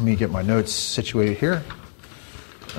Let me get my notes situated here.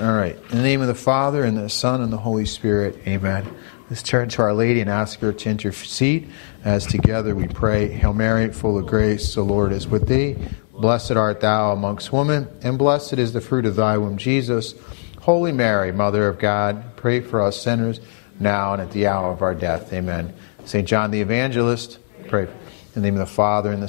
All right. In the name of the Father, and the Son, and the Holy Spirit, amen. Let's turn to Our Lady and ask her to intercede as together we pray Hail Mary, full of grace, the Lord is with thee. Blessed art thou amongst women, and blessed is the fruit of thy womb, Jesus. Holy Mary, Mother of God, pray for us sinners, now and at the hour of our death. Amen. St. John the Evangelist, pray. In the name of the Father, and the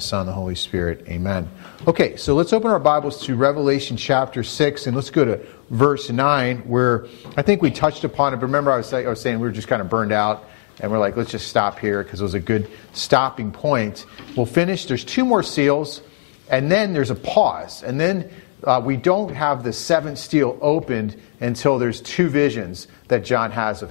Son, and the Holy Spirit. Amen. Okay, so let's open our Bibles to Revelation chapter 6, and let's go to verse 9, where I think we touched upon it. But remember, I was, I was saying we were just kind of burned out, and we're like, let's just stop here because it was a good stopping point. We'll finish. There's two more seals, and then there's a pause. And then uh, we don't have the seventh seal opened until there's two visions that John has of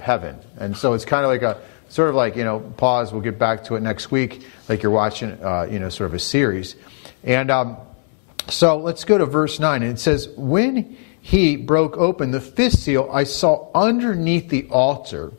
heaven. And so it's kind of like a sort of like, you know, pause, we'll get back to it next week, like you're watching, uh, you know, sort of a series. And um, so let's go to verse 9. And it says, When he broke open the fifth seal, I saw underneath the altar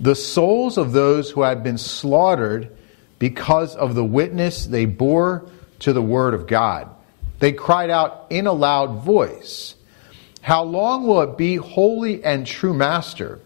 the souls of those who had been slaughtered because of the witness they bore to the word of God. They cried out in a loud voice, How long will it be, holy and true master,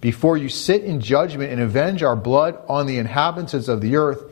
before you sit in judgment and avenge our blood on the inhabitants of the earth?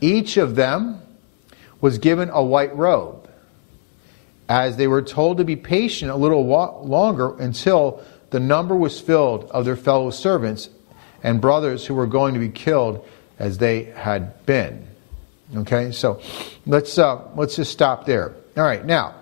Each of them was given a white robe, as they were told to be patient a little longer until the number was filled of their fellow servants and brothers who were going to be killed as they had been. Okay, so let's uh, let's just stop there. All right, now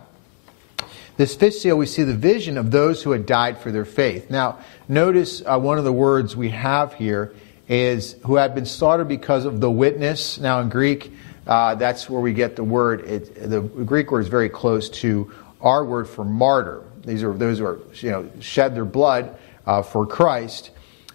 this fifth seal, we see the vision of those who had died for their faith. Now, notice uh, one of the words we have here is who had been slaughtered because of the witness. Now, in Greek, uh, that's where we get the word. It, the Greek word is very close to our word for martyr. These are those who are, you know shed their blood uh, for Christ.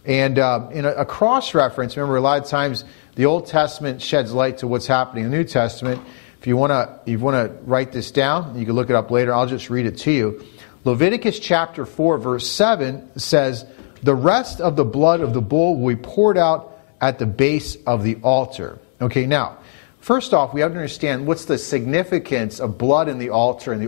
And uh, in a, a cross reference, remember a lot of times the Old Testament sheds light to what's happening in the New Testament. If you want to, you want to write this down, you can look it up later. I'll just read it to you. Leviticus chapter four, verse seven says, "The rest of the blood of the bull will be poured out at the base of the altar." Okay, now First off, we have to understand what's the significance of blood in the altar in the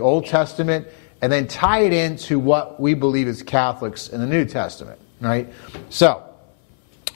Old Testament, and then tie it into what we believe as Catholics in the New Testament, right? So,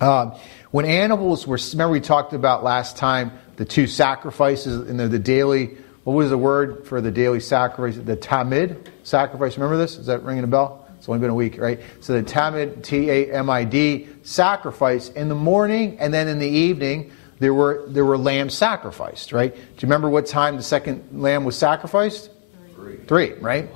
um, when animals were, remember we talked about last time the two sacrifices in the, the daily, what was the word for the daily sacrifice? The tamid sacrifice. Remember this? Is that ringing a bell? It's only been a week, right? So the tamid, T A M I D, sacrifice in the morning and then in the evening there were, there were lambs sacrificed, right? Do you remember what time the second lamb was sacrificed? Three. Three, right?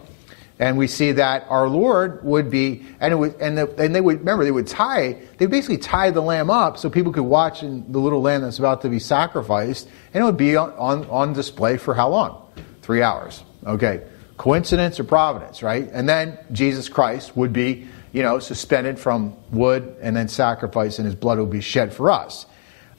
And we see that our Lord would be, and, it would, and, the, and they would, remember, they would tie, they would basically tie the lamb up so people could watch the little lamb that's about to be sacrificed, and it would be on, on, on display for how long? Three hours. Okay. Coincidence or providence, right? And then Jesus Christ would be, you know, suspended from wood and then sacrificed, and his blood would be shed for us.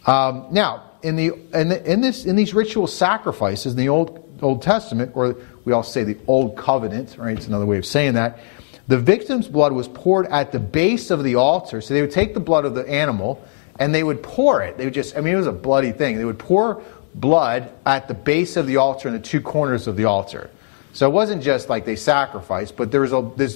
Um, now, in, the, in, the, in, this, in these ritual sacrifices in the Old, Old Testament, or we all say the Old Covenant, right? It's another way of saying that. The victim's blood was poured at the base of the altar. So they would take the blood of the animal and they would pour it. They would just, I mean, it was a bloody thing. They would pour blood at the base of the altar and the two corners of the altar. So it wasn't just like they sacrificed, but there was a, this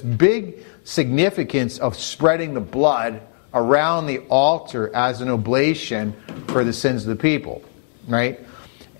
big significance of spreading the blood around the altar as an oblation for the sins of the people, right?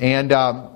And um,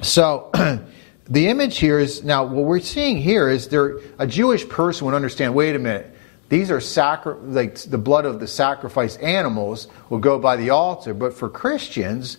so the image here is now what we're seeing here is there a Jewish person would understand. Wait a minute, these are sacri- like the blood of the sacrificed animals will go by the altar, but for Christians,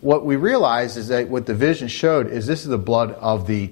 what we realize is that what the vision showed is this is the blood of the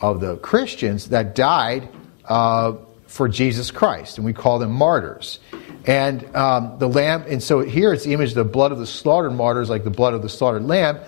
of the Christians that died uh, for Jesus Christ, and we call them martyrs. And um, the lamb, and so here it's the image of the blood of the slaughtered martyrs, like the blood of the slaughtered lamb,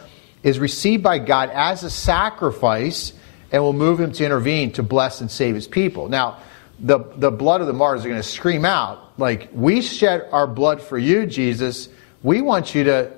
is received by God as a sacrifice and will move him to intervene to bless and save his people. Now, the, the blood of the martyrs are going to scream out, like, we shed our blood for you, Jesus. We want you to,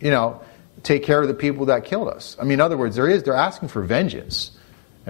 you know, take care of the people that killed us. I mean, in other words, there is, they're asking for vengeance.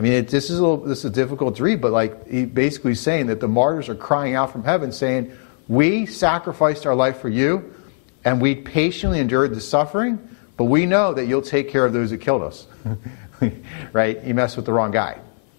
I mean, it, this is a little, this is difficult to read, but like he basically saying that the martyrs are crying out from heaven, saying, "We sacrificed our life for you, and we patiently endured the suffering, but we know that you'll take care of those who killed us." right? You mess with the wrong guy.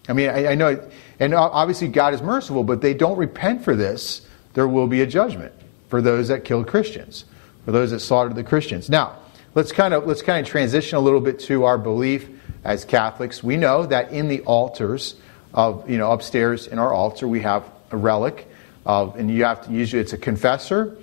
I mean, I, I know, and obviously God is merciful, but they don't repent for this, there will be a judgment for those that killed Christians, for those that slaughtered the Christians. Now, let's kind of let's kind of transition a little bit to our belief as Catholics. We know that in the altars of you know upstairs in our altar we have a relic, of, and you have to usually it's a confessor,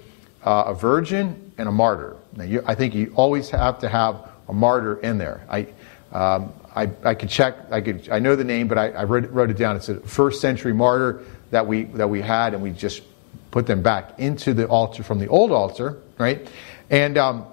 uh, a virgin, and a martyr. Now, you, I think you always have to have a martyr in there. I, um, I, I could check. I could. I know the name, but I, I wrote, wrote, it down. It's a first century martyr that we that we had, and we just put them back into the altar from the old altar, right? And um,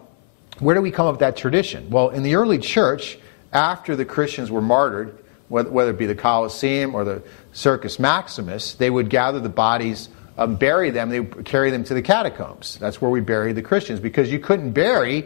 where do we come up with that tradition? Well, in the early church, after the Christians were martyred, whether it be the Colosseum or the Circus Maximus, they would gather the bodies, um, bury them, they would carry them to the catacombs. That's where we bury the Christians because you couldn't bury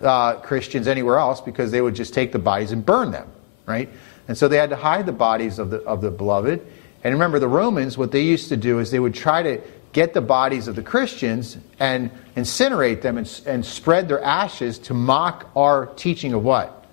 uh, Christians anywhere else because they would just take the bodies and burn them, right? And so they had to hide the bodies of the, of the beloved. And remember, the Romans, what they used to do is they would try to get the bodies of the Christians and incinerate them and, and spread their ashes to mock our teaching of what?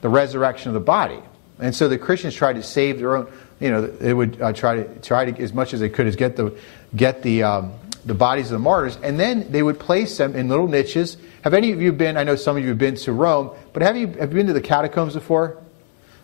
The resurrection of the body. And so the Christians tried to save their own, you know, they would uh, try to, try to, as much as they could, is get the, get the, um, the bodies of the martyrs, and then they would place them in little niches. Have any of you been, I know some of you have been to Rome, but have you, have you been to the catacombs before?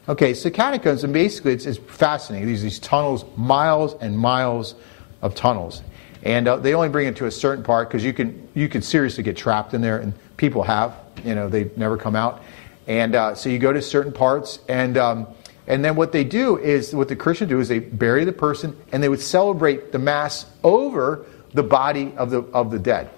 Okay, so catacombs, and basically it's, it's fascinating. These, these tunnels, miles and miles of tunnels. And uh, they only bring it to a certain part because you can, you can seriously get trapped in there, and people have. You know, they never come out. And uh, so you go to certain parts, and, um, and then what they do is, what the Christians do is they bury the person, and they would celebrate the Mass over the body of the, of the dead.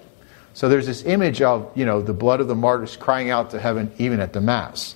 So there's this image of, you know, the blood of the martyrs crying out to heaven even at the Mass.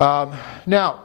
Um, now,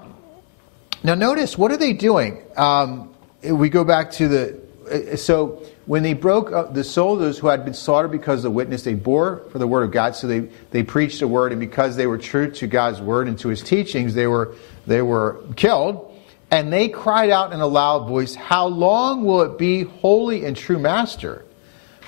now notice, what are they doing? Um, we go back to the, uh, so when they broke up the soldiers who had been slaughtered because of the witness, they bore for the word of God. So they, they preached the word, and because they were true to God's word and to his teachings, they were, they were killed. And they cried out in a loud voice, How long will it be, holy and true master,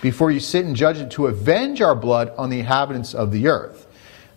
before you sit in judgment to avenge our blood on the inhabitants of the earth?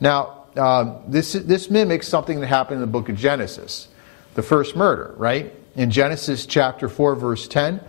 Now, um, this, this mimics something that happened in the book of Genesis, the first murder, right? In Genesis chapter 4, verse 10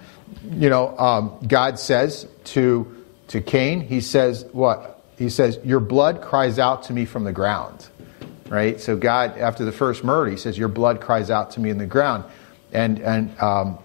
you know, um, God says to, to Cain, he says, what? He says, Your blood cries out to me from the ground. Right? So, God, after the first murder, he says, Your blood cries out to me in the ground. And, and, um,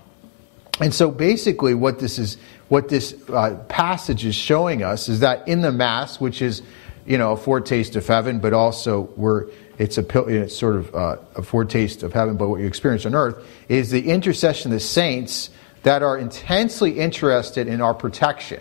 and so basically, what this is, what this uh, passage is showing us is that in the Mass, which is, you know, a foretaste of heaven, but also we're, it's a it's sort of uh, a foretaste of heaven, but what you experience on earth is the intercession of the saints that are intensely interested in our protection,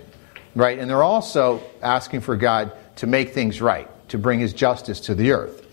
right? And they're also asking for God to make things right, to bring his justice to the earth.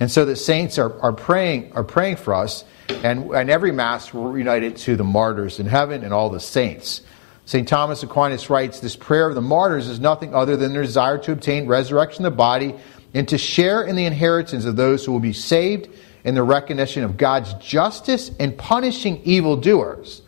And so the saints are, are praying are praying for us, and, and every Mass we're united to the martyrs in heaven and all the saints. St. Thomas Aquinas writes This prayer of the martyrs is nothing other than their desire to obtain resurrection of the body and to share in the inheritance of those who will be saved in the recognition of God's justice in punishing evildoers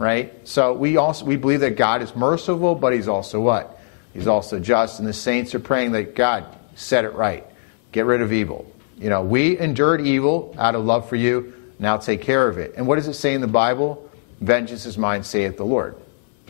right? So we also we believe that God is merciful, but He's also what? He's also just. And the saints are praying that God set it right, get rid of evil. You know, we endured evil out of love for you. Now take care of it. And what does it say in the Bible? Vengeance is mine, saith the Lord.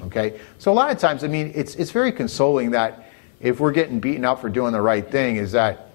Okay? So a lot of times, I mean, it's, it's very consoling that if we're getting beaten up for doing the right thing, is that,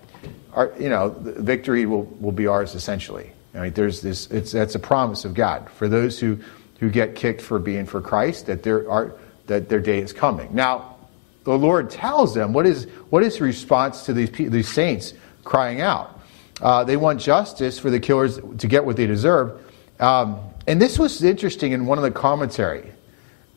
our, you know, victory will, will be ours essentially. Right? There's this, it's, that's a promise of God. For those who who get kicked for being for Christ, that, there are, that their day is coming. Now, the Lord tells them what is, what is the response to these, these saints crying out? Uh, they want justice for the killers to get what they deserve. Um, and this was interesting in one of the commentary.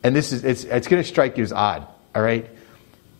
And this is, it's, it's going to strike you as odd, all right?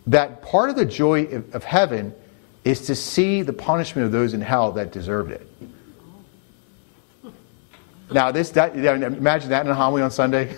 That part of the joy of, of heaven is to see the punishment of those in hell that deserved it. Now, this, that, imagine that in a homily on Sunday.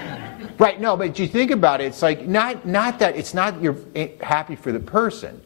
right, no, but you think about it, it's like not, not that, it's not you're eh, happy for the person,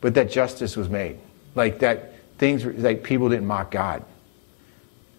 but that justice was made. Like that things, like people didn't mock God.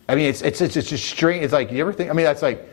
I mean, it's, it's, it's, just strange. It's like, you ever think, I mean, that's like,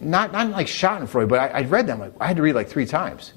not, not like Schadenfreude, but I, I read them, like, I had to read like three times.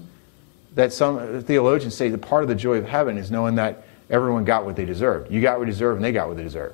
That some theologians say the part of the joy of heaven is knowing that everyone got what they deserved. You got what you deserve, and they got what they deserve.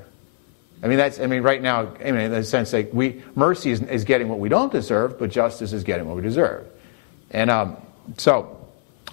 I mean, that's, I mean, right now, I mean, in the sense that we, mercy is, is getting what we don't deserve, but justice is getting what we deserve. And um, so,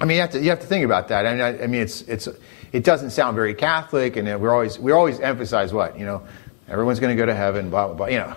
I mean, you have to, you have to think about that. I mean, I, I mean, it's, it's, it doesn't sound very Catholic, and we're always, we always emphasize what, you know, everyone's going to go to heaven, blah, blah, blah, you know.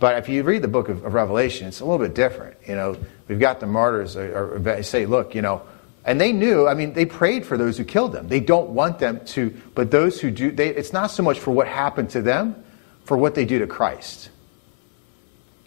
But if you read the book of, of Revelation, it's a little bit different. You know, we've got the martyrs are, are, say, look, you know, and they knew, I mean, they prayed for those who killed them. They don't want them to, but those who do, they, it's not so much for what happened to them, for what they do to Christ.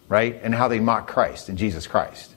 Right? And how they mock Christ and Jesus Christ.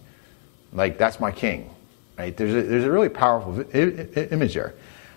Like, that's my king. Right? There's a, there's a really powerful image there.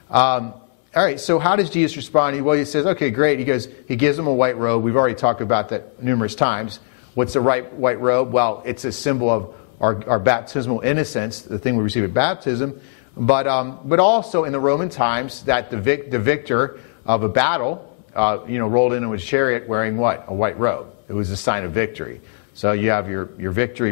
Um, all right, so how does Jesus respond? Well, he says, okay, great. He goes, he gives them a white robe. We've already talked about that numerous times. What's the right white robe? Well, it's a symbol of our, our baptismal innocence, the thing we receive at baptism, but, um, but also in the Roman times that the, vic, the victor of a battle, uh, you know, rolled into a chariot wearing what? A white robe. It was a sign of victory. So you have your, your victory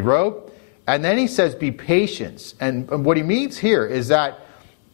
robe. And then he says, be patient. And, and what he means here is that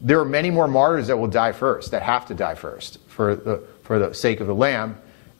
there are many more martyrs that will die first, that have to die first for the, for the sake of the Lamb.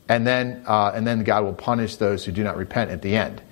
And then, uh, and then God will punish those who do not repent at the end.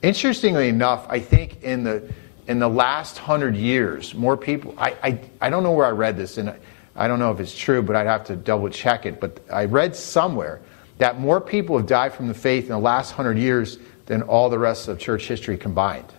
Interestingly enough, I think in the in the last hundred years, more people. I, I I don't know where I read this, and I don't know if it's true, but I'd have to double check it. But I read somewhere that more people have died from the faith in the last hundred years than all the rest of church history combined.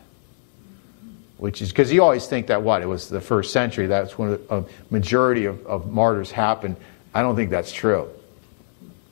Which is because you always think that what it was the first century. That's when a majority of, of martyrs happened. I don't think that's true.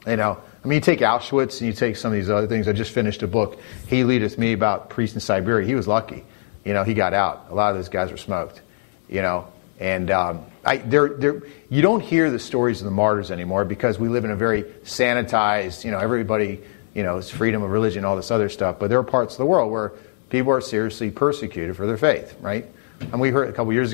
You know, I mean, you take Auschwitz and you take some of these other things. I just finished a book, He Leadeth Me, about priests in Siberia. He was lucky. You know, he got out. A lot of those guys were smoked, you know. And um, I, they're, they're, you don't hear the stories of the martyrs anymore because we live in a very sanitized, you know, everybody, you know, it's freedom of religion, all this other stuff. But there are parts of the world where people are seriously persecuted for their faith, right? And we heard a couple years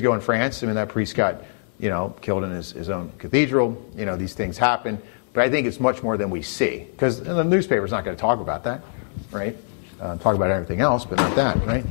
ago in France, I mean, that priest got, you know, killed in his, his own cathedral. You know, these things happen. But I think it's much more than we see because the newspaper's not going to talk about that, right? Uh, talk about everything else, but not that, right?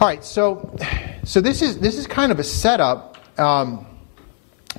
All right, so so this is this is kind of a setup um,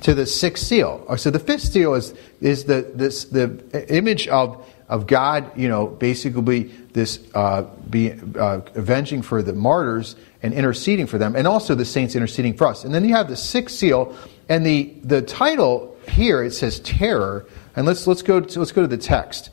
to the sixth seal. So the fifth seal is is the this the image of of God, you know, basically this uh, be uh, avenging for the martyrs and interceding for them, and also the saints interceding for us. And then you have the sixth seal, and the the title here it says terror, and let's let's go to, let's go to the text.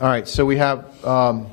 All right, so we have. Um,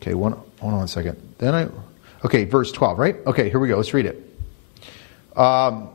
okay, one hold on a second. Then I. Okay, verse twelve, right? Okay, here we go. Let's read it. Um,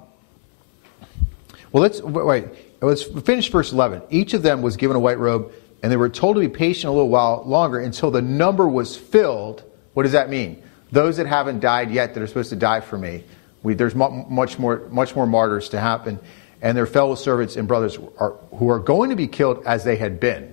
well, let's wait. Let's finish verse eleven. Each of them was given a white robe, and they were told to be patient a little while longer until the number was filled. What does that mean? Those that haven't died yet, that are supposed to die for me. We, there's much more, much more martyrs to happen and their fellow servants and brothers are, who are going to be killed as they had been.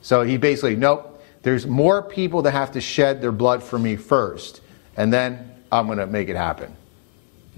So he basically, nope, there's more people that have to shed their blood for me first, and then I'm going to make it happen.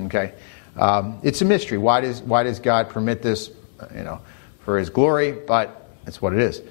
Okay? Um, it's a mystery. Why does, why does God permit this? You know, for his glory, but that's what it is.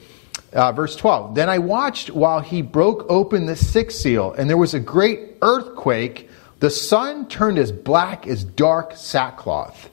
Uh, verse 12 Then I watched while he broke open the sixth seal, and there was a great earthquake. The sun turned as black as dark sackcloth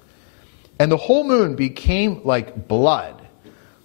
and the whole moon became like blood.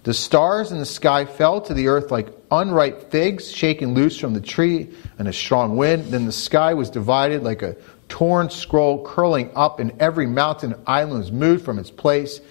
The stars in the sky fell to the earth like unripe figs shaken loose from the tree in a strong wind. Then the sky was divided like a torn scroll curling up, and every mountain and island was moved from its place.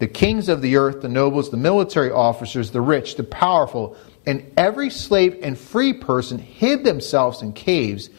The kings of the earth, the nobles, the military officers, the rich, the powerful, and every slave and free person hid themselves in caves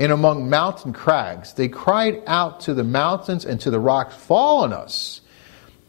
and among mountain crags. They cried out to the mountains and to the rocks, Fall on us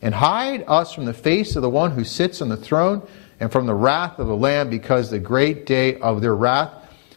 and hide us from the face of the one who sits on the throne and from the wrath of the Lamb, because the great day of their wrath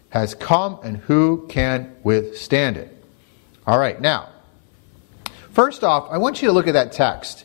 has come, and who can withstand it? All right, now, first off, I want you to look at that text.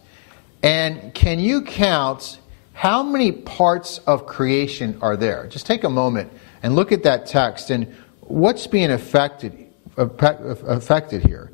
And can you count how many parts of creation are there? Just take a moment and look at that text and what's being affected, affected here.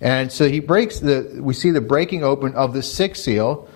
And so he breaks the, we see the breaking open of the sixth seal,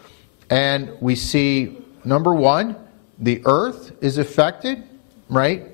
and we see number one, the earth is affected, right?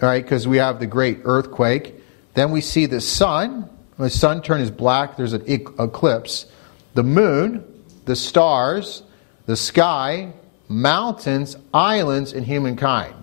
All right, because we have the great earthquake. Then we see the sun. When the sun turns black, there's an eclipse. The moon, the stars, the sky, mountains, islands, and humankind.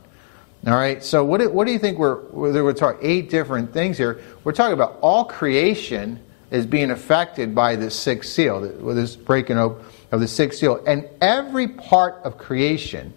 All right, so what do, what do you think we're, we're talking eight different things here? We're talking about all creation is being affected by this sixth seal, with this breaking of, of the sixth seal. And every part of creation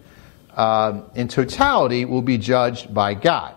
um, in totality will be judged by God.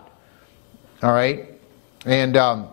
All right? And um,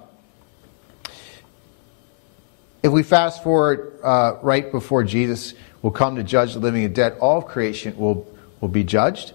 if we fast forward uh, right before Jesus will come to judge the living and dead, all of creation will, will be judged.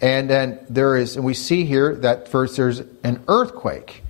And then there is, and we see here that first there's an earthquake.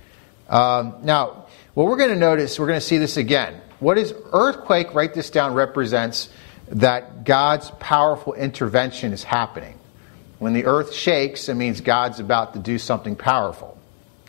Um, now, what we're going to notice, we're going to see this again. What is earthquake? Write this down, represents that God's powerful intervention is happening. When the earth shakes, it means God's about to do something powerful.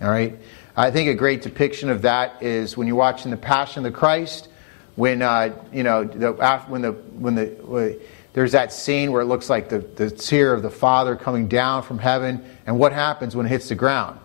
All right? I think a great depiction of that is when you're watching the Passion of the Christ, when uh, you know the, when the when the when, there's that scene where it looks like the, the tear of the Father coming down from heaven, and what happens when it hits the ground?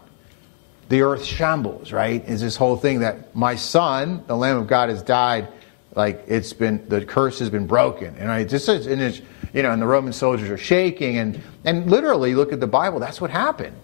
The earth shambles, right? Is this whole thing that my son, the Lamb of God, has died, like it's been the curse has been broken, and I just and it's, you know, and the Roman soldiers are shaking, and and literally look at the Bible. That's what happened.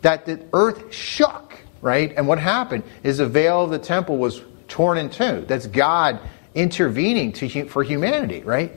That the earth shook, right? And what happened is the veil of the temple was torn in two. That's God intervening to, for humanity, right?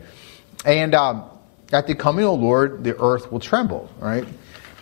And um, at the coming of the Lord, the earth will tremble, right?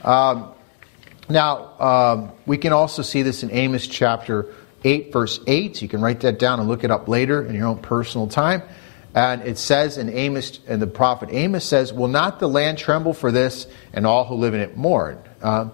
Um, now, um, we can also see this in Amos chapter 8, verse 8. You can write that down and look it up later in your own personal time. And it says in Amos, and the prophet Amos says, Will not the land tremble for this, and all who live in it mourn? Uh,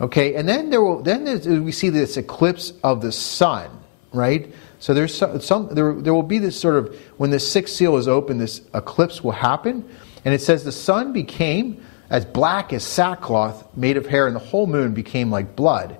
okay, and then there will, then we see this eclipse of the sun, right? So there's some, some, there, there will be this sort of when the sixth seal is open, this eclipse will happen, and it says the sun became as black as sackcloth made of hair, and the whole moon became like blood.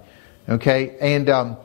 Okay, and um,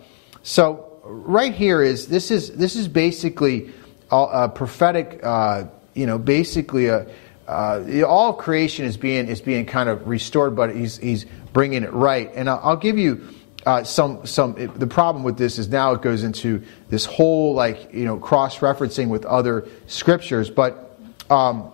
so right here is this is this is basically a, a prophetic, uh, you know, basically a. Uh, all creation is being is being kind of restored, but he's he's bringing it right. And I'll, give you uh, some some it, the problem with this is now it goes into this whole like you know cross referencing with other scriptures. But um,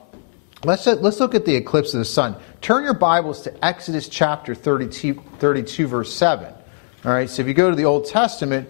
let's let's look at the eclipse of the sun. Turn your bibles to exodus chapter 32, 32 verse 7 all right so if you go to the old testament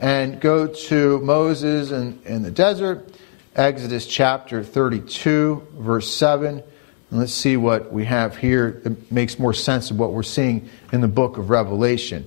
and go to moses in, in the desert exodus chapter 32 verse 7 and let's see what we have here that makes more sense of what we're seeing in the book of revelation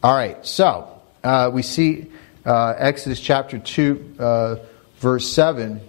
all right, so uh, we see uh, Exodus chapter 2, uh, verse 7.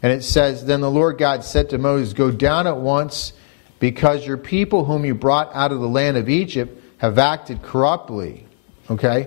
And it says, Then the Lord God said to Moses, Go down at once, because your people whom you brought out of the land of Egypt have acted corruptly. Okay?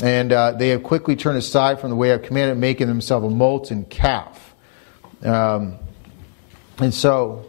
And uh, they have quickly turned aside from the way I've commanded, making themselves a molten calf. Um, and so,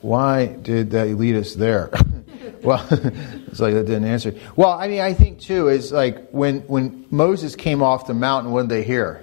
why did they lead us there? Well, it's like that didn't answer. Well, I mean, I think too is like when when Moses came off the mountain, what did they hear?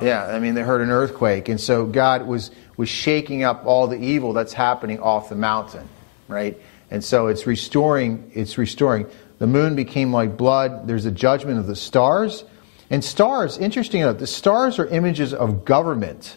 Yeah, I mean, they heard an earthquake, and so God was was shaking up all the evil that's happening off the mountain, right? And so it's restoring. It's restoring. The moon became like blood. There's a judgment of the stars, and stars. Interesting enough, the stars are images of government,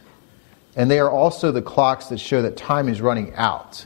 and they are also the clocks that show that time is running out.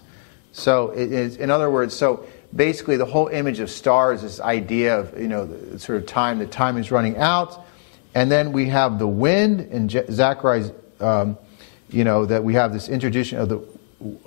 So, in other words, so basically the whole image of stars is this idea of, you know, sort of time, the time is running out. And then we have the wind in Zechariah's, um, you know, that we have this introduction of the,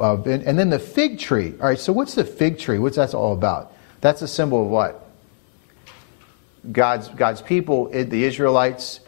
uh, and then the fig tree. All right, so what's the fig tree? What's that all about? That's a symbol of what? God's, God's people, the Israelites,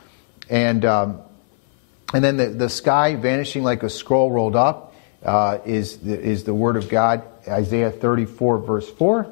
and, um, and then the, the sky vanishing like a scroll rolled up uh, is, the, is the Word of God, Isaiah 34, verse 4.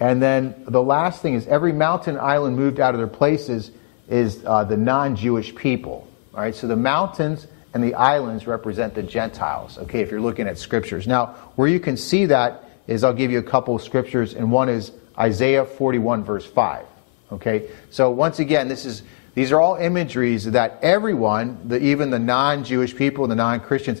And then the last thing is every mountain island moved out of their places is uh, the non Jewish people. All right, so the mountains and the islands represent the Gentiles, okay, if you're looking at scriptures. Now, where you can see that is I'll give you a couple of scriptures, and one is Isaiah 41, verse 5. Okay, so once again, this is these are all imageries that everyone, the, even the non Jewish people, the non Christians,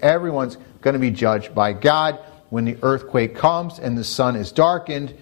everyone's going to be judged by God when the earthquake comes and the sun is darkened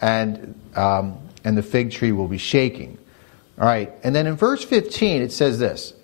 and, um, and the fig tree will be shaking. All right, and then in verse 15 it says this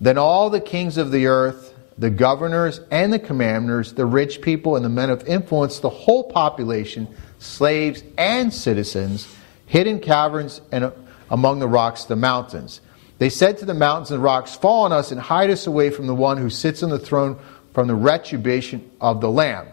Then all the kings of the earth the governors and the commanders, the rich people and the men of influence, the whole population, slaves and citizens, hid in caverns and among the rocks the mountains. They said to the mountains and rocks, Fall on us and hide us away from the one who sits on the throne from the retribution of the Lamb.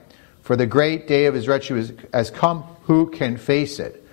For the great day of his retribution has come. Who can face it?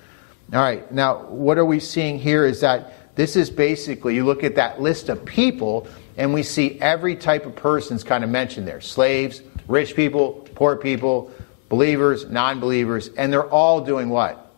All right, now what are we seeing here is that this is basically, you look at that list of people, and we see every type of person's kind of mentioned there slaves, rich people, poor people, believers, non believers, and they're all doing what?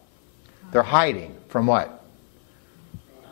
They're hiding from what?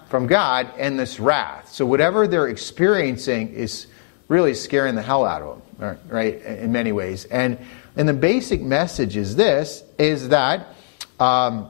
From God and this wrath. So whatever they're experiencing is really scaring the hell out of them, right? In many ways. And and the basic message is this: is that um,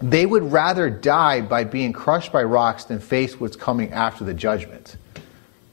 they would rather die by being crushed by rocks than face what's coming after the judgment.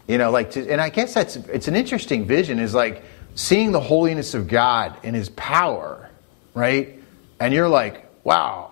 You know, like, to, and I guess that's it's an interesting vision. Is like seeing the holiness of God and His power, right? And you're like, wow,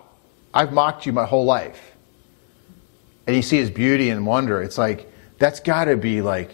I've mocked you my whole life, and you see His beauty and wonder. It's like that's got to be like,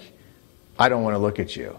I don't want to look at you.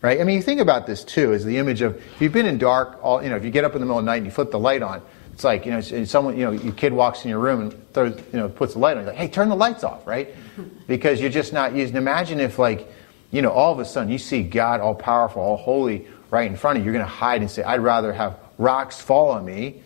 Right? I mean, you think about this too, is the image of if you've been in dark, all you know, if you get up in the middle of the night and you flip the light on, it's like, you know, someone, you know, your kid walks in your room and throws, you know, puts the light on. You're like, hey, turn the lights off, right? Because you're just not using. Imagine if, like, you know, all of a sudden you see God all powerful, all holy right in front of you. You're going to hide and say, I'd rather have rocks fall on me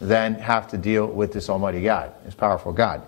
than have to deal with this Almighty God, this powerful God.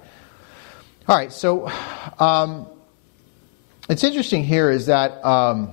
All right, so um, it's interesting here is that. Um,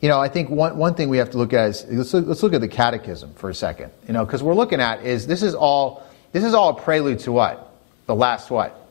you know, I think one, one thing we have to look at is let's look, let's look at the catechism for a second. You know, because we're looking at is this is all this is all a prelude to what the last what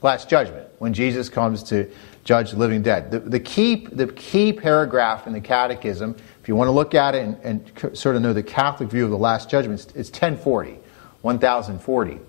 last judgment when Jesus comes to judge the living dead. The, the key the key paragraph in the catechism, if you want to look at it and, and sort of know the Catholic view of the last judgment, it's 1040, 1040.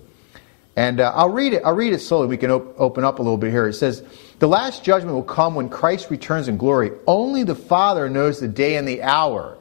And uh, I'll read it. I'll read it slowly. We can op- open up a little bit here. It says. The last judgment will come when Christ returns in glory. Only the Father knows the day and the hour.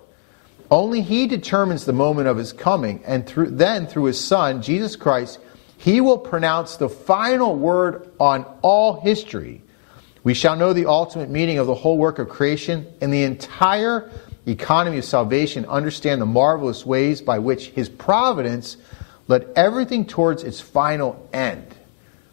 Only He determines the moment of His coming, and through, then through His Son, Jesus Christ, He will pronounce the final word on all history. We shall know the ultimate meaning of the whole work of creation and the entire economy of salvation, understand the marvelous ways by which His providence led everything towards its final end.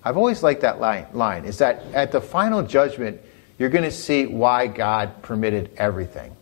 I've always liked that line, line is that at the final judgment, you're going to see why God permitted everything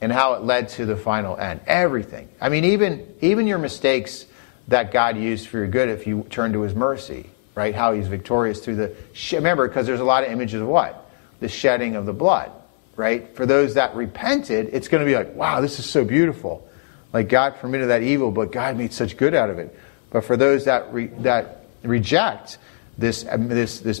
and how it led to the final end. Everything. I mean, even, even your mistakes that God used for your good if you turn to his mercy, right? How he's victorious through the. Remember, because there's a lot of images of what? The shedding of the blood, right? For those that repented, it's going to be like, wow, this is so beautiful. Like God permitted that evil, but God made such good out of it. But for those that, re, that reject this, um, this, this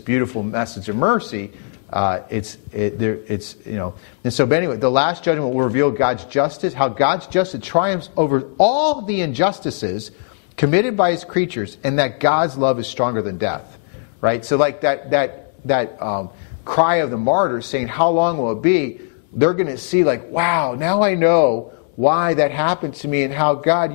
beautiful message of mercy, uh, it's, it, there, it's, you know. And so, but anyway, the last judgment will reveal God's justice, how God's justice triumphs over all the injustices committed by his creatures, and that God's love is stronger than death. Right? So, like that, that, that um, cry of the martyrs saying, How long will it be? They're going to see, like, wow, now I know why that happened to me and how God,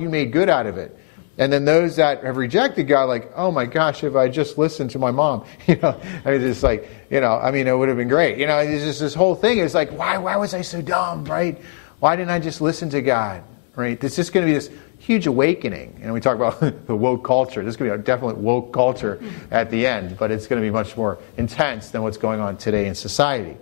you made good out of it. And then those that have rejected God, like, oh my gosh, if I just listened to my mom, you know, I mean, just like, you know, I mean, it would have been great. You know, it's just this whole thing is like, why, why was I so dumb, right? Why didn't I just listen to God, right? This is going to be this huge awakening. And we talk about the woke culture. There's going to be a definite woke culture at the end, but it's going to be much more intense than what's going on today in society.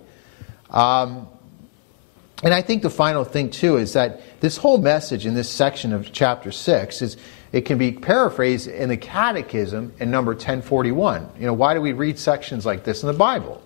Um, and I think the final thing, too, is that this whole message in this section of chapter 6 is it can be paraphrased in the Catechism in number 1041. You know, why do we read sections like this in the Bible?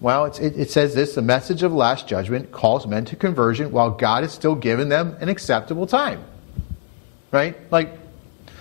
Well, it, it, says this the message of last judgment calls men to conversion while God has still given them an acceptable time. Right? Like,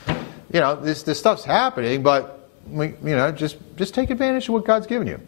you know, this, this stuff's happening, but, we, you know, just, just take advantage of what God's given you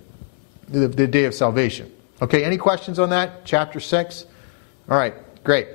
the, the day of salvation. Okay, any questions on that? Chapter 6? All right, great.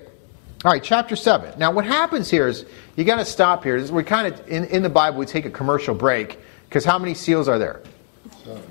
All right, chapter 7. Now, what happens here is you got to stop here. We kind of, in, in the Bible, we take a commercial break because how many seals are there? Seven.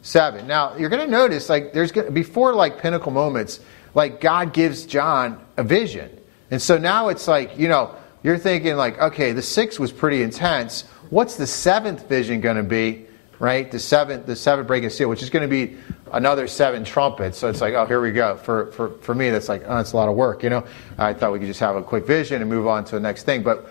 Seven. Now, you're going to notice, like, there's gonna, before like pinnacle moments, like God gives John a vision. And so now it's like, you know, you're thinking, like, okay, the six was pretty intense. What's the seventh vision going to be? Right? The seventh, the seventh breaking seal, which is going to be another seven trumpets. So it's like, oh, here we go. For, for, for me, that's like, oh, that's a lot of work, you know? I thought we could just have a quick vision and move on to the next thing. But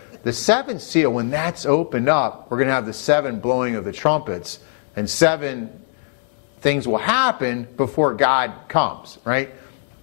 the seventh seal, when that's opened up, we're going to have the seven blowing of the trumpets, and seven things will happen before God comes, right?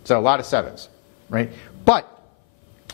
So a lot of sevens, right? But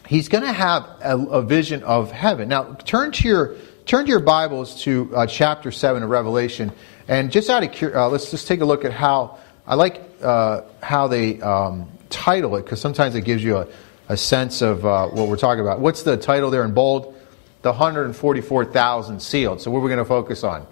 he's going to have a, a, vision of heaven. Now, turn to your turn to your Bibles to uh, chapter seven of Revelation, and just out of uh, let's just take a look at how I like uh, how they um, title it because sometimes it gives you a, a sense of uh, what we're talking about. What's the title there in bold? The 144,000 sealed. So what are we going to focus on?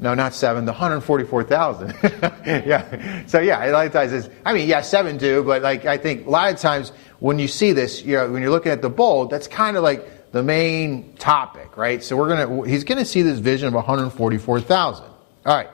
No, not seven. The 144,000. yeah. So yeah, a lot of times I mean, yeah, seven do, but like I think a lot of times when you see this, you know, when you're looking at the bold, that's kind of like the main topic, right? So we're gonna, he's gonna see this vision of 144,000. All right.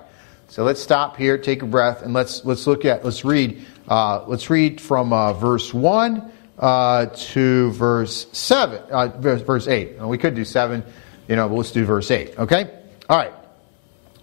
So let's stop here, take a breath, and let's let's look at let's read uh, let's read from uh, verse one uh, to verse seven, uh, verse, verse eight. we could do seven, you know, but let's do verse eight. Okay. All right.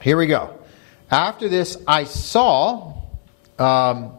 Here we go. After this, I saw, um,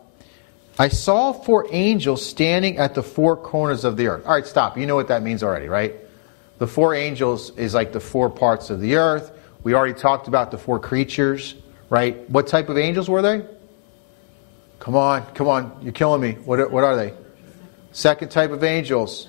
I saw four angels standing at the four corners of the earth. All right, stop. You know what that means already, right? The four angels is like the four parts of the earth. We already talked about the four creatures, right? What type of angels were they? Come on, come on, you're killing me. What, what are they? Second type of angels.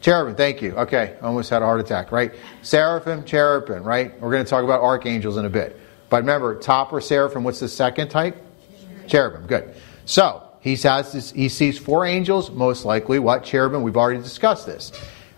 Cherubim, thank you. Okay, almost had a heart attack, right? Seraphim, cherubim, right? We're going to talk about archangels in a bit. But remember, top or seraphim, what's the second type? Cherubim, good. So, he, has this, he sees four angels, most likely. What? Cherubim, we've already discussed this.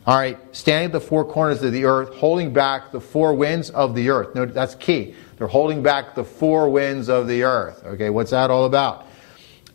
All right, standing at the four corners of the earth, holding back the four winds of the earth. No, that's key. They're holding back the four winds of the earth. Okay, what's that all about?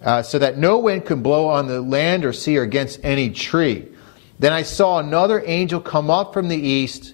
Uh, so that no wind can blow on the land or sea or against any tree. Then I saw another angel come up from the east,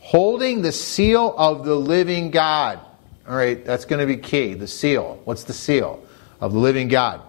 holding the seal of the living God. All right, that's going to be key. The seal. What's the seal? Of the living God.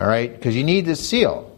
All right, because you need the seal.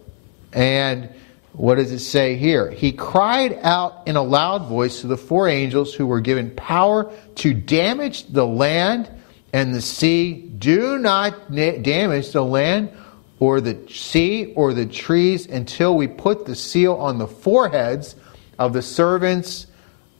And what does it say here? He cried out in a loud voice to the four angels who were given power to damage the land and the sea. Do not damage the land or the sea or the trees until we put the seal on the foreheads of the servants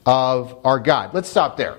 of our God. Let's stop there.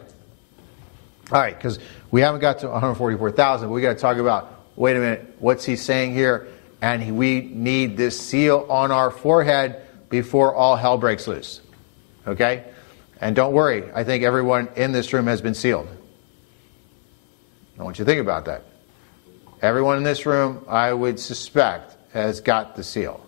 All right, because we haven't got to 144,000. We got to talk about wait a minute, what's he saying here? And we need this seal on our forehead before all hell breaks loose. Okay? And don't worry, I think everyone in this room has been sealed. I want you to think about that. Everyone in this room, I would suspect, has got the seal.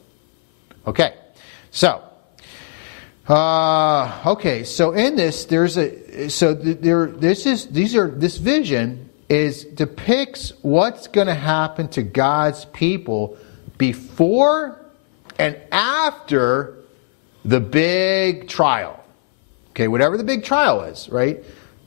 Okay, so uh, okay, so in this, there's a so there. This is these are this vision is depicts what's going to happen to God's people before and after the big trial. Okay, whatever the big trial is, right?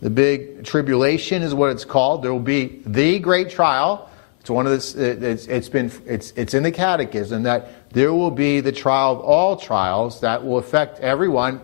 The big tribulation is what it's called. There will be the great trial it's one of this. It's, it's been. It's it's in the Catechism that there will be the trial of all trials that will affect everyone.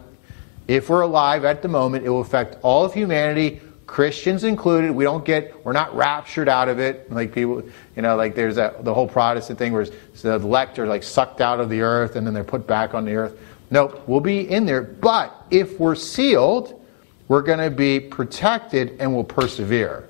If we're alive at the moment, it will affect all of humanity, Christians included. We don't get. We're not raptured out of it like people. You know, like there's that the whole Protestant thing where the elect are like sucked out of the earth and then they're put back on the earth. Nope, we'll be in there. But if we're sealed, we're going to be protected and we'll persevere.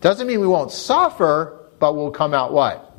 Doesn't mean we won't suffer, but we'll come out what?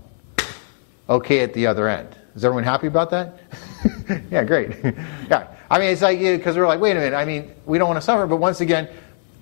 Okay at the other end. Is everyone happy about that? yeah, great. yeah. I mean, it's like, because we're like, wait a minute, I mean, we don't want to suffer, but once again,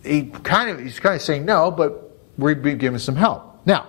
he kind of, he's kind of saying no, but we're given some help. Now,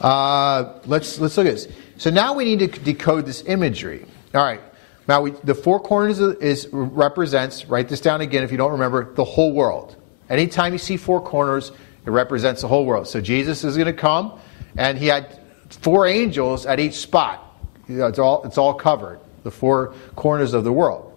uh, let's, let's look at this. So now we need to decode this imagery. All right. Now, we, the four corners is represents, write this down again if you don't remember, the whole world. Anytime you see four corners, it represents the whole world. So Jesus is going to come, and he had four angels at each spot. You know, it's, all, it's all covered, the four corners of the world.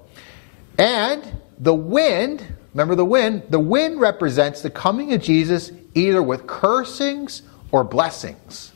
And the wind, remember the wind? The wind represents the coming of Jesus either with cursings or blessings.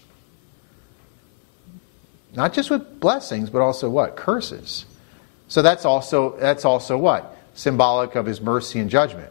Not just with blessings, but also what? Curses. So that's also that's also what? Symbolic of his mercy and judgment.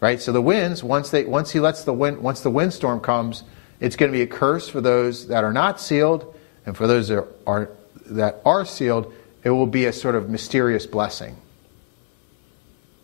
Right? So the winds, once they once he lets the wind once the windstorm comes, it's going to be a curse for those that are not sealed, and for those that are that are sealed, it will be a sort of mysterious blessing.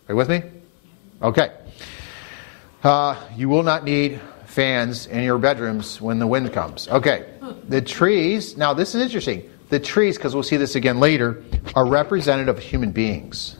Are you with me? Okay. Uh, you will not need fans in your bedrooms when the wind comes. Okay. The trees, now this is interesting. The trees, because we'll see this again later, are representative of human beings.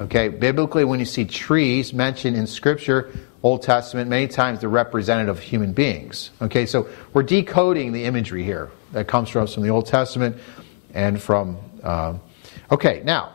Okay, biblically, when you see trees mentioned in Scripture, Old Testament, many times they're representative of human beings. Okay, so we're decoding the imagery here that comes from us from the Old Testament and from. Uh, okay, now,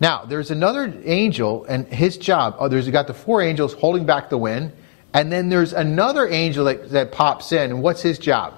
now there's another angel, and his job. Oh, there's got the four angels holding back the wind, and then there's another angel that, that pops in, and what's his job?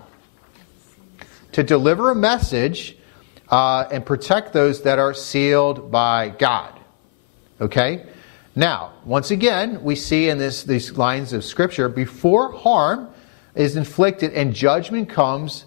To deliver a message uh, and protect those that are sealed by God. Okay? Now, once again, we see in this, these lines of Scripture, before harm is inflicted and judgment comes,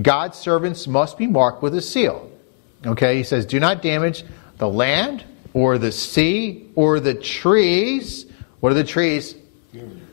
God's servants must be marked with a seal. Okay? He says, Do not damage the land or the sea or the trees. What are the trees?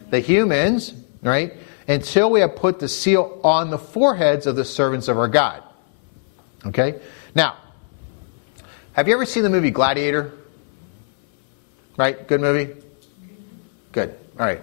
The humans, right? Until we have put the seal on the foreheads of the servants of our God. Okay? Now, have you ever seen the movie Gladiator? Right? Good movie? Good. All right.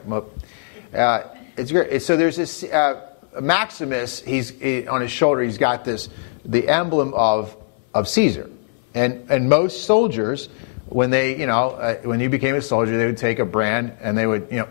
Uh, it's great. So there's this uh, Maximus, he's he, on his shoulder, he's got this, the emblem of, of Caesar. And, and most soldiers, when they, you know, uh, when you became a soldier, they would take a brand and they would, you know,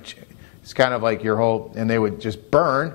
it's kind of like your whole, and they would just burn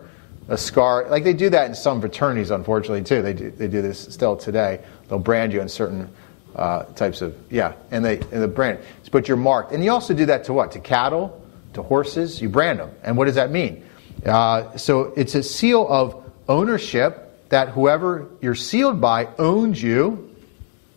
a scar. Like they do that in some fraternities, unfortunately, too. They do, they do this still today. They'll brand you in certain uh, types of, yeah, and they and the brand. But you're marked. And you also do that to what? To cattle, to horses. You brand them. And what does that mean? Uh, so it's a seal of ownership that whoever you're sealed by owns you.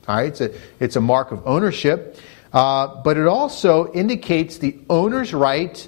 All right, it's a, it's a mark of ownership. Uh, but it also indicates the owner's right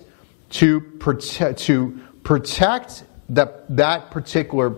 to protect, to protect that, that particular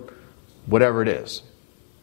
whatever it is.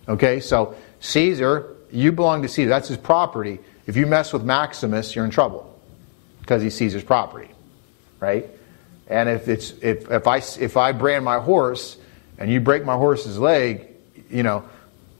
Okay, so Caesar, you belong to Caesar. That's his property. If you mess with Maximus, you're in trouble because he's Caesar's property, right? And if it's if, if I if I brand my horse and you break my horse's leg, you know,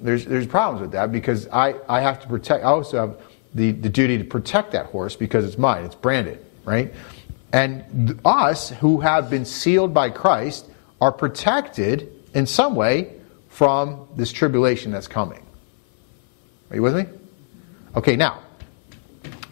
there's there's problems with that because I, I have to protect. I also have the, the duty to protect that horse because it's mine. It's branded, right? And us who have been sealed by Christ are protected in some way from this tribulation that's coming. Are you with me? Okay, now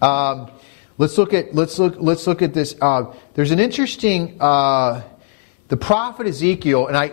um, let's look at let's look let's look at this. Uh, there's an interesting uh, the prophet Ezekiel, and I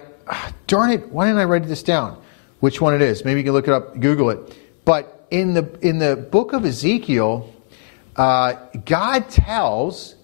darn it, why didn't I write this down? Which one it is? Maybe you can look it up, Google it. But in the in the book of Ezekiel, uh, God tells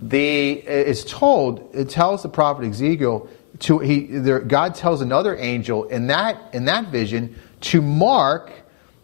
the it's told it tells the prophet Ezekiel to he there, God tells another angel in that in that vision to mark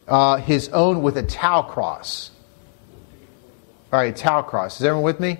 uh, his own with a tau cross. All right, tau cross. Is everyone with me?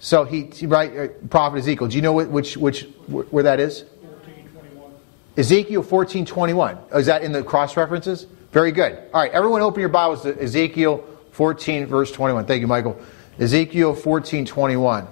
So he right uh, prophet Ezekiel. Do you know which which where that is? Ezekiel fourteen twenty one. Oh, is that in the cross references? Very good. All right, everyone, open your Bibles to Ezekiel fourteen verse twenty one. Thank you, Michael. Ezekiel fourteen twenty one.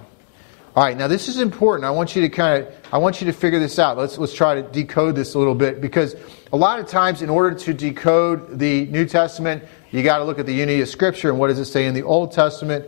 All right, now this is important. I want you to kind of, I want you to figure this out. Let's let's try to decode this a little bit because a lot of times, in order to decode the New Testament, you got to look at the unity of Scripture and what does it say in the Old Testament.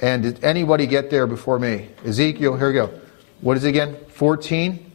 And did anybody get there before me? Ezekiel, here we go. What is it again? 14?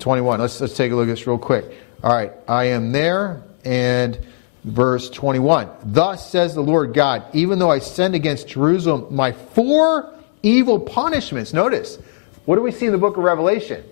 21. Let's let's take a look at this real quick. All right, I am there and verse 21. Thus says the Lord God, even though I send against Jerusalem my four evil punishments. Notice, what do we see in the book of Revelation?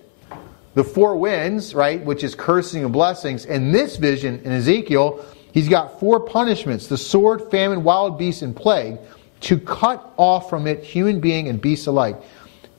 The four winds, right, which is cursing and blessings. In this vision in Ezekiel, he's got four punishments the sword, famine, wild beasts, and plague to cut off from it human being and beast alike.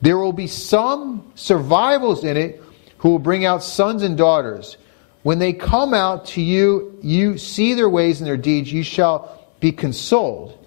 There will be some survivals in it who will bring out sons and daughters. When they come out to you, you see their ways and their deeds, you shall be consoled.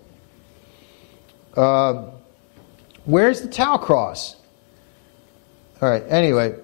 Uh, Where's the tau cross? All right, anyway.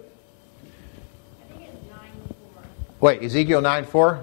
Wait, Ezekiel 9 4?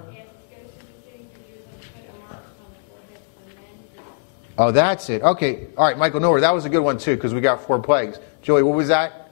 Oh, that's it. Okay. All right, Michael Nowhere. That was a good one, too, because we got four plagues. Joey, what was that?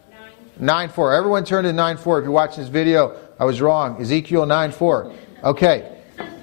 9. 9 4. Everyone turn to 9 4. If you're watching this video, I was wrong. Ezekiel 9 4. Okay.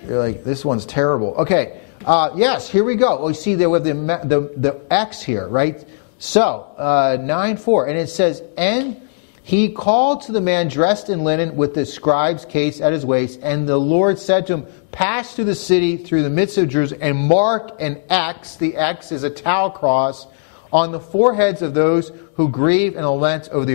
You're like, this one's terrible. Okay. Uh, yes, here we go. We see there with the, the, the X here, right? So, uh, 9 4. And it says, And he called to the man dressed in linen with the scribe's case at his waist, and the Lord said to him, Pass through the city, through the midst of Jerusalem, and mark an X. The X is a tau cross on the foreheads of those who grieve and lament over the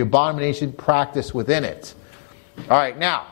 abomination practiced within it. All right, now,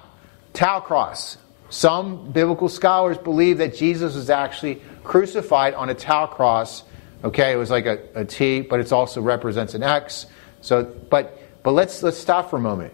tau cross. Some biblical scholars believe that Jesus was actually crucified on a tau cross. Okay, it was like a, a T, but it also represents an X. So, but but let's let's stop for a moment.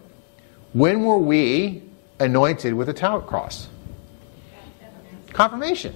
When were we anointed with a tau cross? Confirmation.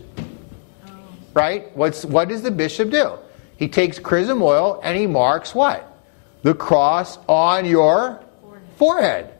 Oh. Right? What's what does the bishop do? He takes chrism oil and he marks what? The cross on your forehead.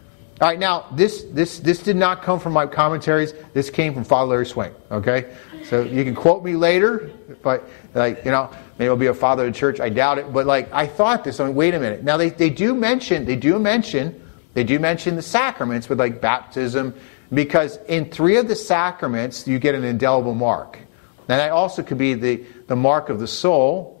All right, now this this this did not come from my commentaries. This came from Father Larry Swing. Okay, so you can quote me later, but like you know, maybe I'll be a father of the church. I doubt it. But like I thought this. I mean, wait a minute. Now they, they do mention they do mention they do mention the sacraments with like baptism because in three of the sacraments you get an indelible mark. Now that also could be the the mark of the soul,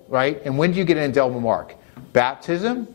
right? And when do you get an indelible mark? Baptism,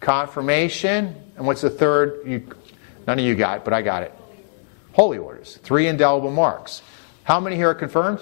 confirmation, and what's the third? You None of you got it, but I got it. Holy orders. Three indelible marks. How many here are confirmed?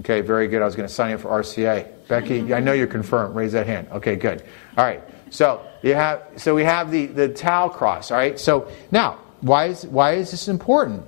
Okay, very good. I was going to sign you up for RCA. Becky, I know you're confirmed. Raise that hand. Okay, good. All right. So you have so we have the, the tau cross. All right. So now, why is why is this important?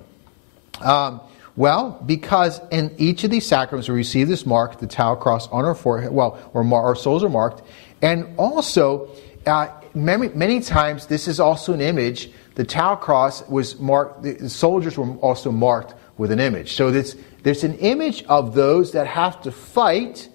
Um, well, because in each of these sacraments we receive this mark, the tau cross on our forehead. Well, mar- our souls are marked, and also uh, many, many times this is also an image. The Tau cross was marked, the soldiers were also marked with an image. So there's, there's an image of those that have to fight,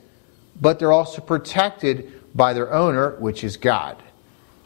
but they're also protected by their owner, which is God.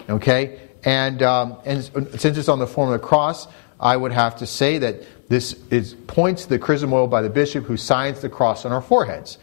Okay? And, um, and since it's on the form of the cross, I would have to say that this is, points to the chrism oil by the bishop who signs the cross on our foreheads.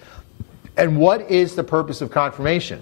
And what is the purpose of confirmation?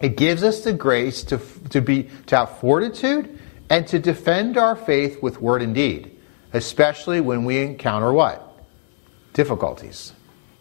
It gives us the grace to, to, be, to have fortitude and to defend our faith with word and deed, especially when we encounter what? Difficulties,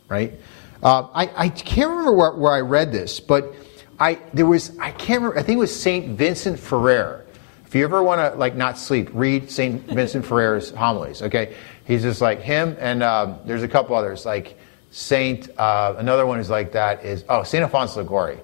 right? Uh, I, I can't remember where, where I read this, but I there was I can't remember. I think it was Saint Vincent Ferrer. If you ever want to like not sleep, read Saint Vincent Ferrer's homilies. Okay, he's just like him, and um, there's a couple others like Saint. Uh, another one is like that is oh Saint Alphonse Liguori.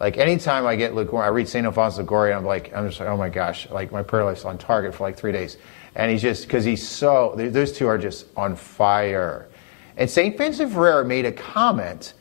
Like anytime I get Liguori, I read St. Alphonse Liguori, I'm like, I'm just like, oh my gosh, like my prayer life's on target for like three days. And he's just, because he's so, those two are just on fire. And St. Vincent Ferrer made a comment,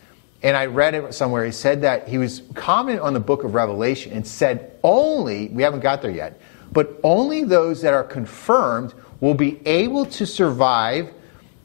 and I read it somewhere. He said that he was commenting on the book of Revelation and said only, we haven't got there yet, but only those that are confirmed will be able to survive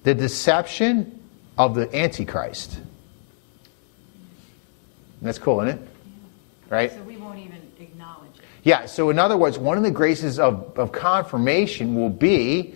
the deception of the Antichrist. That's cool, isn't it? right? So we won't even acknowledge it. Yeah, so in other words, one of the graces of, of confirmation will be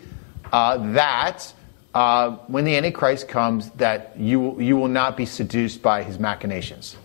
uh, that uh, when the Antichrist comes, that you, you will not be seduced by his machinations.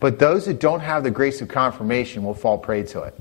But those that don't have the grace of confirmation will fall prey to it.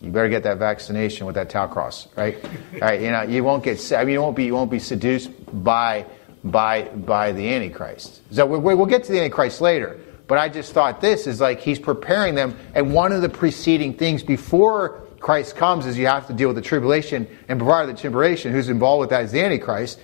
You better get that vaccination with that tau cross, right? All right, you know, you won't get, I mean, you won't be, you won't be seduced by, by, by the Antichrist. So we, we'll get to the Antichrist later. But I just thought this is like he's preparing them. And one of the preceding things before Christ comes is you have to deal with the tribulation. And to the tribulation, who's involved with that is the Antichrist.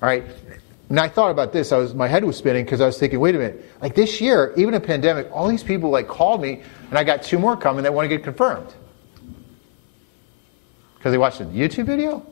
Right. And I thought about this. I was my head was spinning because I was thinking, wait a minute. Like this year, even a pandemic, all these people like called me, and I got two more coming that want to get confirmed because they watched a YouTube video,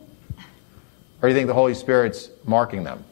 or do you think the Holy Spirit's marking them?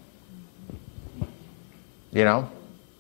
You know.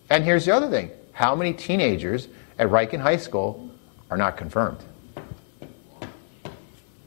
And here's the other thing: how many teenagers at Ryken High School are not confirmed?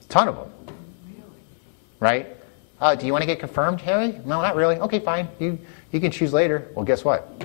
Ton of them. Right? Uh, do you want to get confirmed, Harry? No, not really. Okay, fine. You, you can choose later. Well, guess what?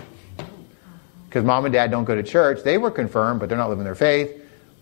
Because mom and dad don't go to church. They were confirmed, but they're not living their faith.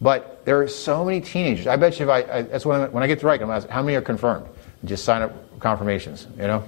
But there are so many teenagers. I bet you if I, I that's when, I, when I get to Ryken, I'm going to ask, how many are confirmed? Just sign up confirmations, you know?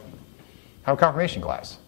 have a confirmation class.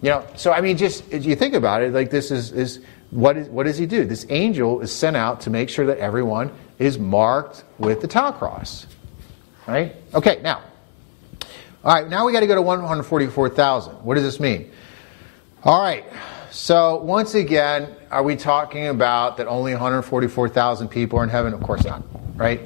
You know, so I mean, just you think about it, like this is, is what, is, what does he do? This angel is sent out to make sure that everyone is marked with the tau cross. Right? Okay, now. All right, now we got to go to 144,000. What does this mean? All right, so once again, are we talking about that only 144,000 people are in heaven? Of course not, right?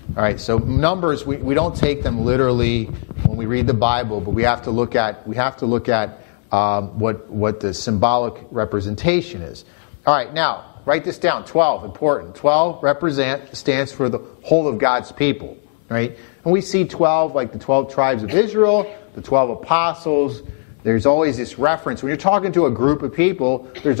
All right, so numbers we, we don't take them literally when we read the Bible, but we have to look at we have to look at um, what what the symbolic representation is. All right, now write this down. 12, important. 12 represent stands for the whole of God's people, right? And we see 12 like the 12 tribes of Israel, the 12 apostles. There's always this reference when you're talking to a group of people. There's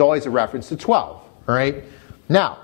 always a reference to 12, all right? Now,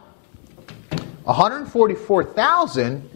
144,000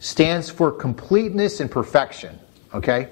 stands for completeness and perfection. Okay?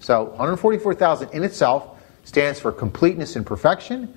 So 144,000 in itself stands for completeness and perfection.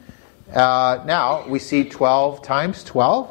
Uh, now we see 12 times 12,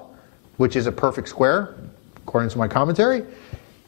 which is a perfect square, according to my commentary.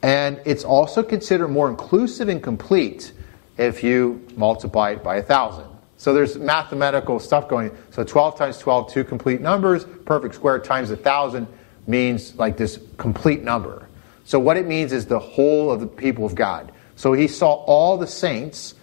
And it's also considered more inclusive and complete if you multiply it by a 1,000. So there's mathematical stuff going. So 12 times 12, two complete numbers. Perfect square times a 1,000 means like this complete number. So, what it means is the whole of the people of God. So, he saw all the saints,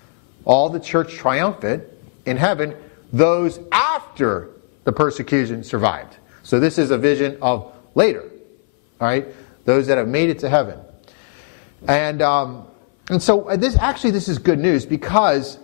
all the church triumphant in heaven, those after the persecution survived. So, this is a vision of later, all right? Those that have made it to heaven. And, um, and so, uh, this actually, this is good news because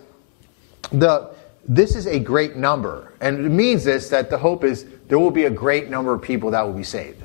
the, this is a great number. And it means this that the hope is there will be a great number of people that will be saved.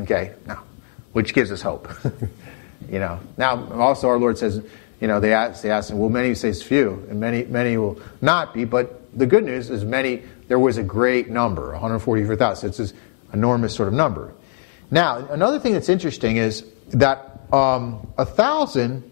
Okay, now which gives us hope. you know. Now, also our Lord says, you know, they ask, they ask, well, many say it's few, and many, many will not be. But the good news is, many. There was a great number, 144,000. It's this enormous sort of number. Now, another thing that's interesting is that um, a thousand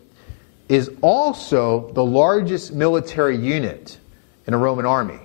is also the largest military unit in a Roman army.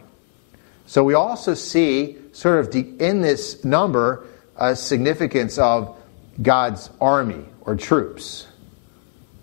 So we also see, sort of in this number, a significance of God's army or troops,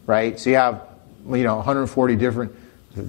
right? So you have, you know, 140 different,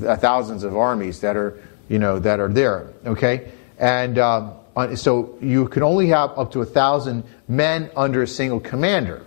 uh, thousands of armies that are, you know, that are there, okay? And um, so you can only have up to a thousand men under a single commander.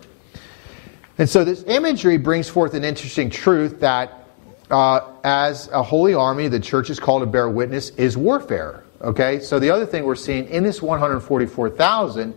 And so this imagery brings forth an interesting truth that uh, as a holy army, the church is called to bear witness, is warfare. Okay? So the other thing we're seeing in this 144,000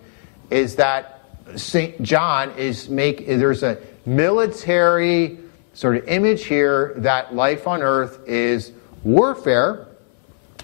is that St. John is make there's a military sort of image here that life on earth is warfare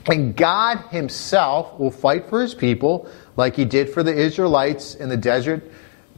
and God himself will fight for his people like he did for the Israelites in the desert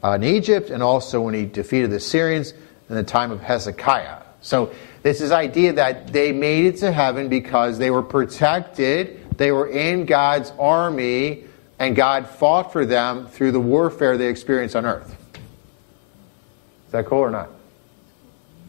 uh, in Egypt and also when he defeated the Syrians in the time of Hezekiah. So this is idea that they made it to heaven because they were protected, they were in God's army and God fought for them through the warfare they experienced on earth. Is that cool or not?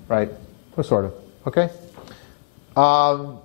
Right? Well, sort of. Okay? Um,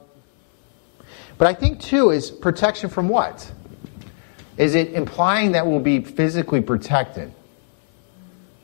but I think, too, is protection from what? Is it implying that we'll be physically protected?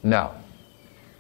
No.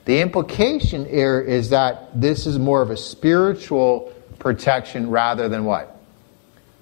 The implication here is that this is more of a spiritual protection rather than what?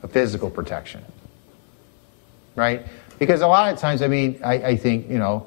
A physical protection right? Because a lot of times, I mean, I, I think, you know,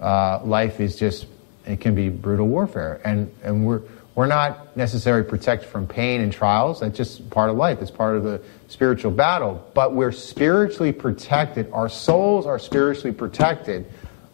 uh, life is just, it can be brutal warfare. And, and we're, we're not necessarily protected from pain and trials. That's just part of life. It's part of the spiritual battle. But we're spiritually protected. Our souls are spiritually protected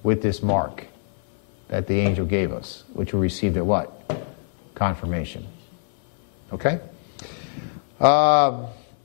with this mark that the angel gave us, which we received at what? Confirmation. Okay? Uh,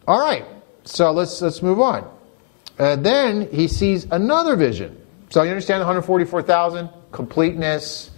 all right. So let's, let's move on. Uh, then he sees another vision. So you understand the 144,000? Completeness,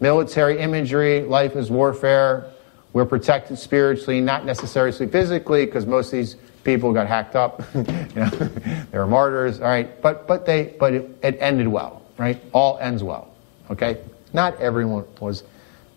military imagery, life is warfare. We're protected spiritually, not necessarily physically, because most of these people got hacked up. you know, they were martyrs. All right, but but they but it, it ended well, right? All ends well. Okay, not everyone was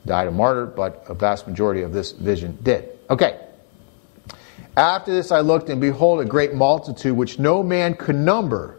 died a martyr, but a vast majority of this vision did. Okay. After this I looked, and behold, a great multitude which no man could number.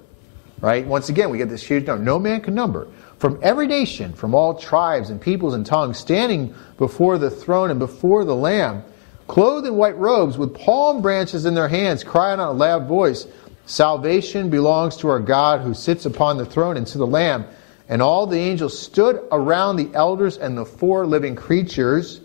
Right? Once again, we get this huge number. No man could number. From every nation, from all tribes and peoples and tongues, standing before the throne and before the Lamb. clothed in white robes, with palm branches in their hands, crying out in a loud voice, Salvation belongs to our God who sits upon the throne and to the Lamb. And all the angels stood around the elders and the four living creatures,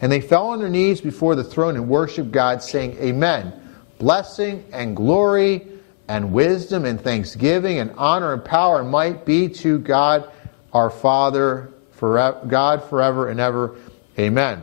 and they fell on their knees before the throne and worshiped God, saying, Amen. Blessing and glory and wisdom and thanksgiving and honor and power and might be to God our Father, forever, God forever and ever. Amen.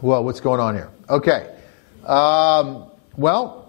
Well, what's going on here? Okay. Um, well,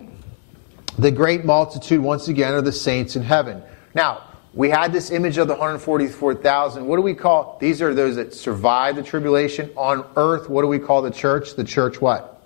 the great multitude, once again, are the saints in heaven. Now, we had this image of the 144,000. What do we call these? Are those that survive the tribulation on earth? What do we call the church? The church what?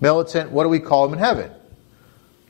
Militant. What do we call them in heaven?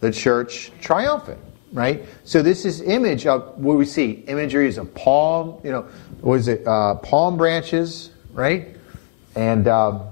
The church triumphant, right? So this is image of what we see. Imagery is a palm, you know, what is it? Uh, palm branches, right? And um,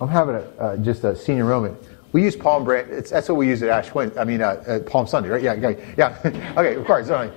I'm having a, uh, just a senior moment. We use palm branch. that's what we use at Ash Wednesday. I mean, uh, Palm Sunday, right? Yeah, yeah. okay, of course. Sorry.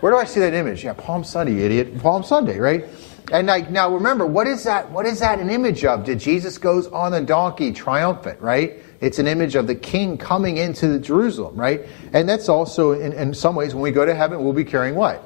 Where do I see that image? Yeah, Palm Sunday, idiot. Palm Sunday, right? And like, now remember, what is that? What is that an image of? Did Jesus goes on the donkey, triumphant, right? It's an image of the King coming into Jerusalem, right? And that's also, in, in some ways, when we go to heaven, we'll be carrying what?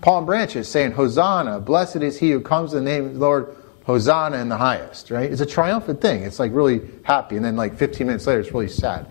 Palm branches, saying, "Hosanna! Blessed is he who comes in the name of the Lord." Hosanna in the highest, right? It's a triumphant thing. It's like really happy. And then like 15 minutes later, it's really sad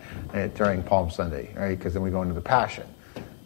during Palm Sunday, right? Because then we go into the Passion.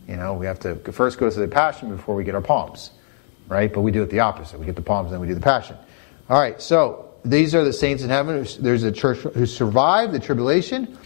You know, we have to first go to the Passion before we get our palms, right? But we do it the opposite. We get the palms, then we do the Passion. All right, so these are the saints in heaven. There's a church who survived the tribulation.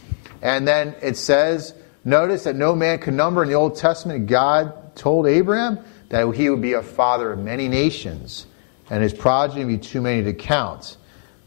And then it says, notice that no man could number in the Old Testament. God told Abraham that he would be a father of many nations and his progeny would be too many to count.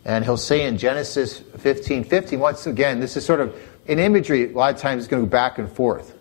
And he'll say in Genesis 15 15, once again, this is sort of in imagery, a lot of times it's going to go back and forth.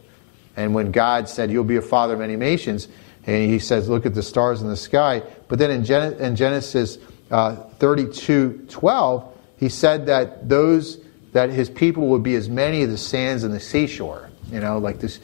And when God said, You'll be a father of many nations, and he says, Look at the stars in the sky. But then in, Gen- in Genesis uh, 32 12, he said that those that his people would be as many as the sands in the seashore. You know, like this,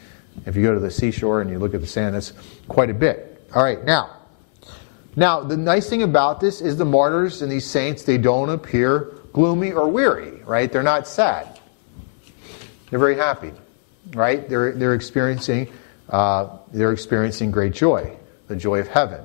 if you go to the seashore and you look at the sand, that's quite a bit. All right, now, now, the nice thing about this is the martyrs and these saints, they don't appear gloomy or weary, right? They're not sad. They're very happy, right? They're, they're, experiencing, uh, they're experiencing great joy, the joy of heaven.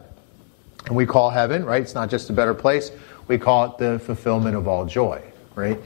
And we call heaven, right? It's not just a better place. We call it the fulfillment of all joy, right?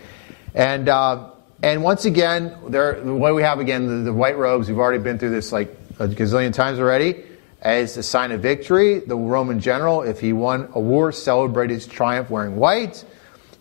And, uh, and once again, there, what we have again? The, the white robes. We've already been through this like a gazillion times already. As a sign of victory, the Roman general, if he won a war, celebrated his triumph wearing white.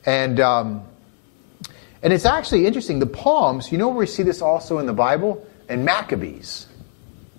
And, um, and it's actually interesting. The palms, you know where we see this also in the Bible? In Maccabees,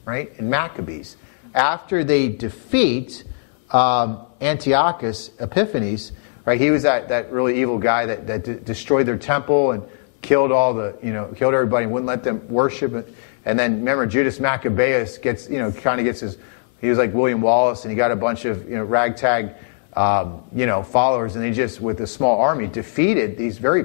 right? In Maccabees. After they defeat um, Antiochus Epiphanes, right? He was that, that really evil guy that, that d- destroyed their temple and killed all the, you know, killed everybody and wouldn't let them worship. It. And then remember, Judas Maccabeus gets, you know, kind of gets his, he was like William Wallace, and he got a bunch of, you know, ragtag, um, you know, followers, and they just, with a small army, defeated these very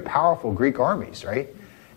powerful Greek armies, right?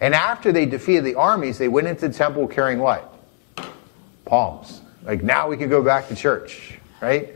And after they defeated the armies, they went into the temple carrying what? Palms. Like now we can go back to church, right?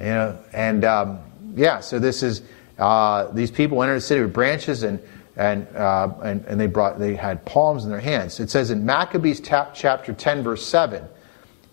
You know, and um, yeah, so this is uh, these people entered the city with branches and and, uh, and, and, they brought they had palms in their hands. It says in Maccabees chapter 10, verse 7,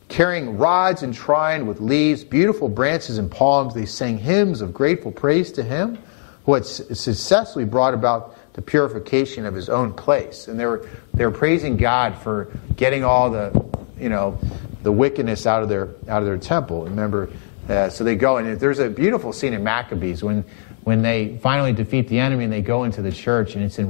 carrying rods and entwined with leaves, beautiful branches and palms, they sang hymns of grateful praise to him who had successfully brought about the purification of his own place. And they were they were praising God for getting all the you know the wickedness out of their out of their temple. Remember, uh, so they go and there's a beautiful scene in Maccabees when when they finally defeat the enemy and they go into the church and it's in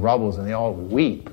rubbles and they all weep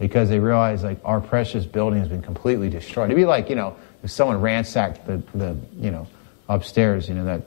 because they realize like our precious building has been completely destroyed. It'd be like you know if someone ransacked the, the you know upstairs you know that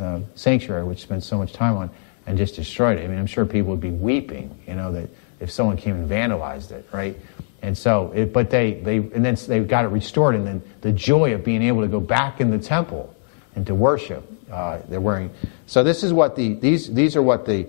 uh, sanctuary which spent so much time on and just destroyed it. I mean I'm sure people would be weeping you know that if someone came and vandalized it right. And so, it, but they, they, and then they got it restored, and then the joy of being able to go back in the temple and to worship. Uh, they're wearing so this is what the these these are what the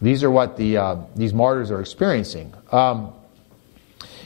these are what the uh, these martyrs are experiencing. Um,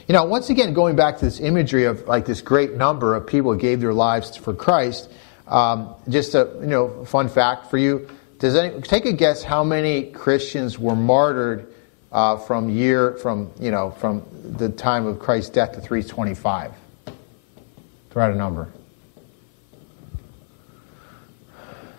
you know, once again, going back to this imagery of like this great number of people gave their lives for Christ. Um, just a you know fun fact for you: does any, take a guess how many Christians were martyred uh, from year from you know from the time of Christ's death to 325? Throw out a number.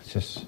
It's just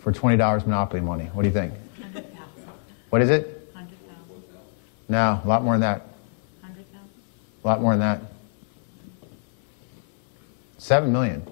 for twenty dollars Monopoly money. What do you think? What is it? No, a lot more than that. A lot more than that. Seven million.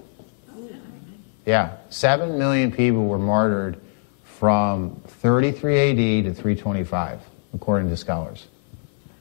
Yeah, seven million people were martyred from 33 AD to 325, according to scholars.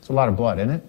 It's a lot of blood, isn't it?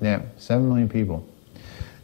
Yeah, seven million people.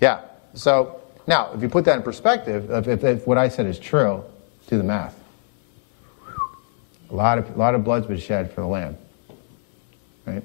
Yeah. So now, if you put that in perspective, if, if, if what I said is true, do the math. A lot of a lot of blood's been shed for the Lamb. Right.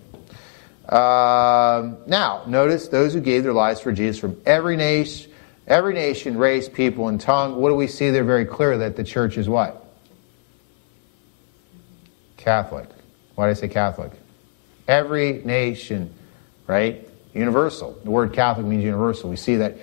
Um, now, notice those who gave their lives for Jesus from every nation, every nation, race, people, and tongue. What do we see there very clear that the church is what? Catholic. Why did I say Catholic? Every nation, right? Universal. The word Catholic means universal. We see that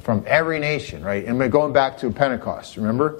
from every nation, right? And going back to Pentecost. Remember,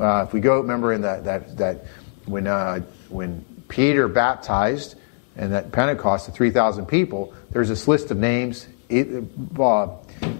uh, if we go, remember in that that that when uh, when Peter baptized and that Pentecost, the three thousand people. There's this list of names: uh,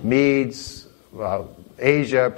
Medes, uh, Asia,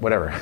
whatever,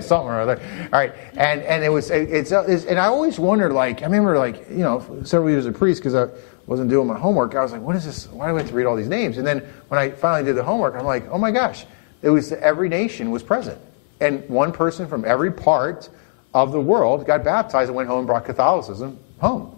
something or other. All right, and and it was it's, it's and I always wondered like I remember like you know several years as a priest because I wasn't doing my homework. I was like, what is this? Why do I have to read all these names? And then when I finally did the homework, I'm like, oh my gosh, it was every nation was present, and one person from every part of the world got baptized and went home and brought Catholicism home.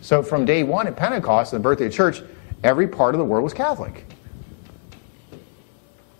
So from day one at Pentecost, the birthday of church, every part of the world was Catholic.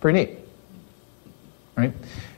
Pretty neat. Right?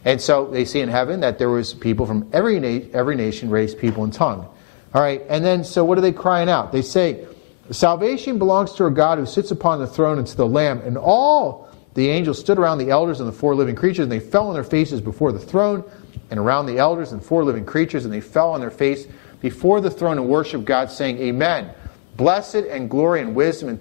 And so they see in heaven that there was people from every, na- every nation, race, people, and tongue. All right, and then so what are they crying out? They say, Salvation belongs to our God who sits upon the throne and to the Lamb. And all the angels stood around the elders and the four living creatures, and they fell on their faces before the throne and around the elders and four living creatures, and they fell on their face before the throne and worshiped God, saying, Amen. Blessed and glory and wisdom and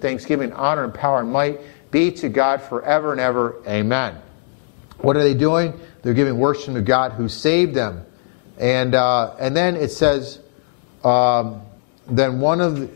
thanksgiving, and honor and power and might be to God forever and ever. Amen. What are they doing? They're giving worship to God who saved them. And, uh, and then it says, um, then one of the,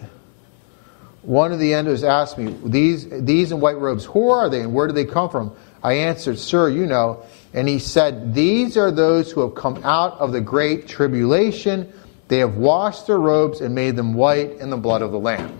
one of the elders asked me, these, these in white robes, who are they and where do they come from? I answered, Sir, you know. And he said, These are those who have come out of the great tribulation. They have washed their robes and made them white in the blood of the Lamb.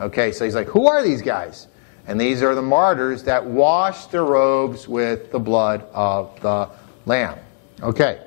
Okay, so he's like, Who are these guys? And these are the martyrs that washed their robes with the blood of the Lamb. Okay.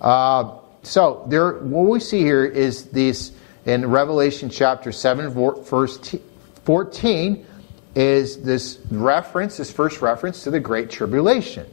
Uh, so there, what we see here is this in Revelation chapter 7, verse 14, is this reference, this first reference to the Great Tribulation.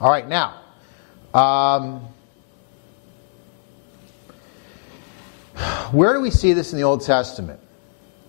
All right, now, um, where do we see this in the Old Testament?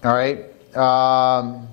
All right. Um,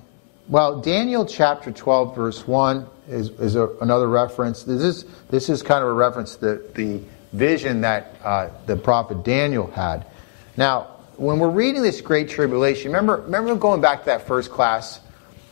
well, Daniel chapter 12, verse 1 is, is a, another reference. This is, this is kind of a reference to the vision that uh, the prophet Daniel had. Now, when we're reading this great tribulation, remember, remember going back to that first class?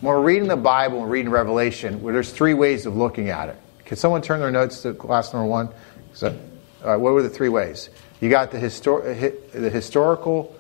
When we're reading the Bible and reading Revelation, where there's three ways of looking at it. Can someone turn their notes to class number one? So, what were the three ways? You got the, histor- the historical,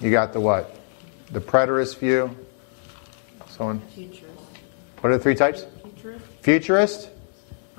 you got the what? The preterist view. Someone? Futurist. What are the three types? Futurist. Futurist,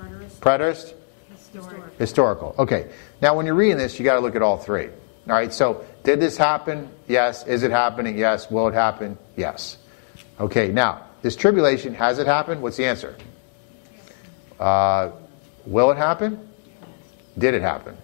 Preterist. preterist, Historic. historical. Okay. Now, when you're reading this, you got to look at all three. All right. So, did this happen? Yes. Is it happening? Yes. Will it happen? Yes. Okay. Now, this tribulation has it happened? What's the answer? Uh, will it happen? Did it happen?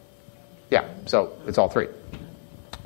Yeah. So it's all three.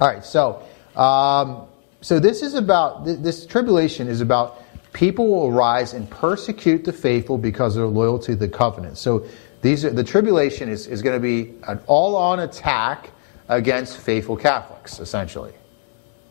All right. So, um, so this is about this tribulation is about people will arise and persecute the faithful because of their loyalty to the covenant. So these are, the tribulation is, is going to be an all-on attack against faithful Catholics, essentially.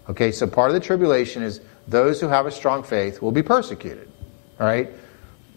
Okay, so part of the tribulation is those who have a strong faith will be persecuted. All right?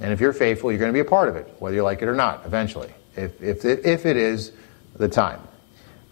And if you're faithful, you're going to be a part of it, whether you like it or not, eventually, if, if, if it is the time.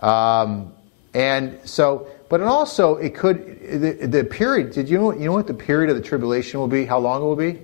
Um, and so, but it also, it could, the, the period, did you know, you know what the period of the tribulation will be? How long it will be?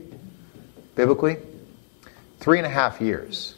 Biblically? Three and a half years.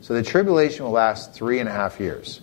So the tribulation will last three and a half years.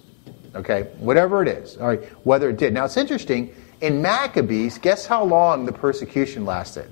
Okay, whatever it is. All right, whether it did. Now it's interesting. In Maccabees, guess how long the persecution lasted?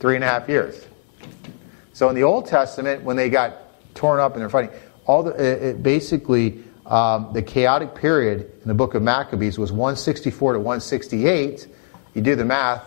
Three and a half years. So in the Old Testament, when they got torn up and they're fighting, all the, it, it basically um, the chaotic period in the book of Maccabees was 164 to 168. You do the math,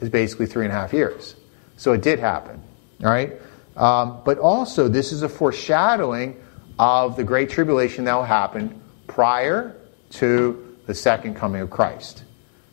is basically three and a half years. So it did happen. All right. Um, but also, this is a foreshadowing of the great tribulation that will happen prior to the second coming of Christ.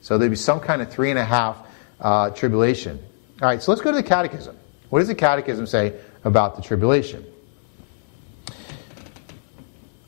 So there'll be some kind of three and a half uh, tribulation. All right, so let's go to the catechism. What does the catechism say about the tribulation?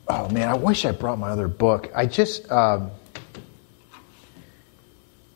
Oh man, I wish I brought my other book. I just um,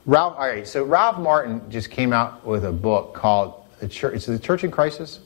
Ralph. All right, so Ralph Martin just came out with a book called "The Church." It's the Church in Crisis.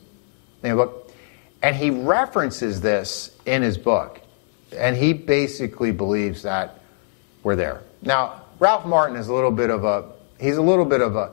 Name book, and he references this in his book, and he basically believes that we're there. Now, Ralph Martin is a little bit of a. He's a little bit of a.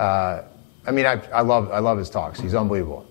Uh, I mean, I, I love I love his talks. He's unbelievable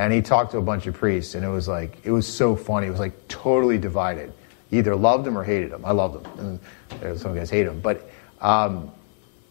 and he talked to a bunch of priests, and it was like it was so funny. It was like totally divided. Either loved him or hated him. I loved him, and some guys hate him, but um,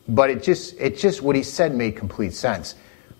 but it just it just what he said made complete sense.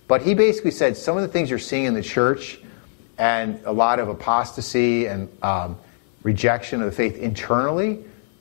But he basically said some of the things you're seeing in the church, and a lot of apostasy and um, rejection of the faith internally,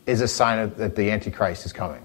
is a sign of, that the Antichrist is coming.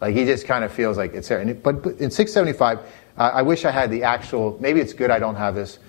Like he just kind of feels like it's there. It, but, but in 675 I wish I had the actual, maybe it's good I don't have this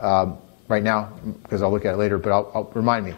um, right now because I'll look at it later, but I'll, I'll remind me.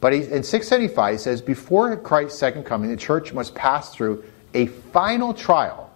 But he, in 675, he says, Before Christ's second coming, the church must pass through a final trial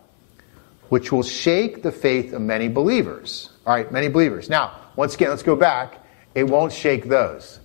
which will shake the faith of many believers. All right, many believers. Now, once again, let's go back. It won't shake those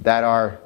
that are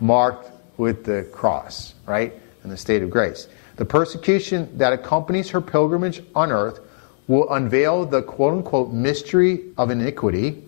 marked with the cross, right? In the state of grace. The persecution that accompanies her pilgrimage on earth will unveil the quote unquote mystery of iniquity.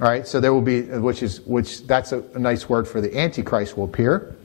All right, so there will be, which is, which that's a, a nice word for the Antichrist will appear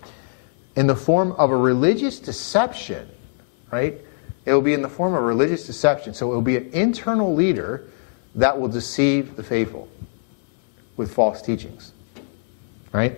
in the form of a religious deception, right? It will be in the form of religious deception. So it will be an internal leader that will deceive the faithful with false teachings, right?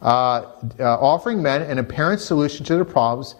Uh, uh, offering men an apparent solution to their problems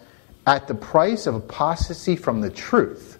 at the price of apostasy from the truth.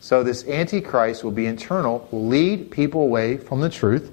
So this Antichrist will be internal, will lead people away from the truth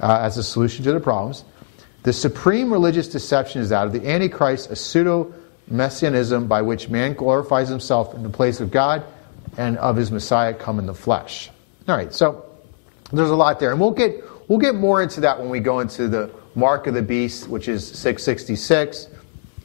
uh, as a solution to their problems. The supreme religious deception is that of the Antichrist, a pseudo messianism by which man glorifies himself in the place of God and of his Messiah come in the flesh. All right, so there's a lot there, and we'll get we'll get more into that when we go into the mark of the beast, which is 666,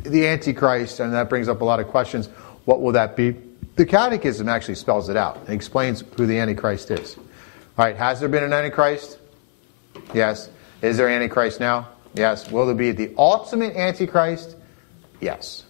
the Antichrist, and that brings up a lot of questions. What will that be? The Catechism actually spells it out and explains who the Antichrist is. All right, has there been an Antichrist? Yes. Is there Antichrist now? Yes. Will there be the ultimate Antichrist? Yes.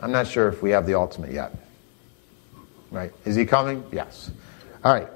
I'm not sure if we have the ultimate yet. Right? Is he coming? Yes. All right.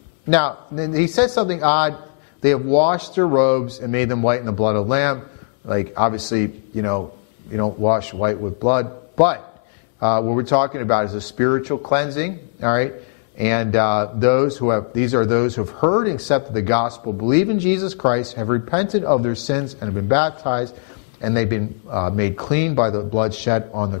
Now, he says something odd. They have washed their robes and made them white in the blood of lamb. Like, obviously, you know, you don't wash white with blood. But uh, what we're talking about is a spiritual cleansing, all right? And uh, those who have, these are those who have heard and accepted the gospel, believe in Jesus Christ, have repented of their sins, and have been baptized, and they've been uh, made clean by the blood shed on the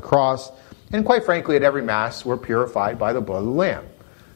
cross. And quite frankly, at every Mass, we're purified by the blood of the Lamb.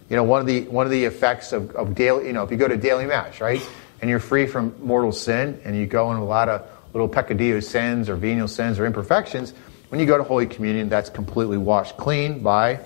You know, one of the, one of the effects of, of daily, you know, if you go to daily Mass, right, and you're free from mortal sin, and you go in a lot of little peccadillo sins or venial sins or imperfections, when you go to Holy Communion, that's completely washed clean by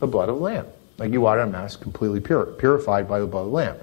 the blood of the Lamb. Like you water a Mass, completely pure, purified by the blood of the Lamb.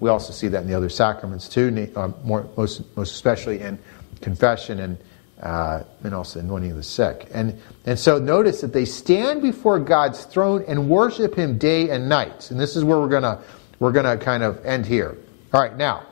We also see that in the other sacraments too, uh, more, most, most especially in confession and, uh, and also anointing of the sick. And, and so notice that they stand before God's throne and worship Him day and night. And this is where we're going to we're gonna kind of end here. All right, now,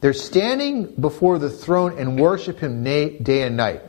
they're standing before the throne and worship Him day and night.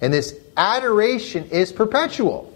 And this adoration is perpetual.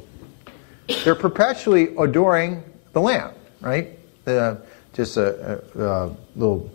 They're perpetually adoring the Lamb, right? Uh, just a, a, a little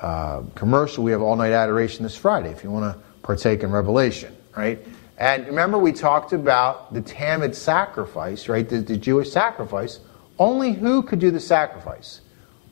uh, commercial. We have all night adoration this Friday if you want to partake in Revelation, right? And remember, we talked about the Tamid sacrifice, right? The, the Jewish sacrifice. Only who could do the sacrifice?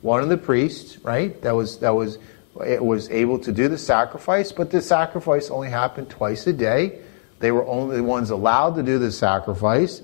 One of the priests, right? That was that was it was able to do the sacrifice, but the sacrifice only happened twice a day. They were only the ones allowed to do the sacrifice,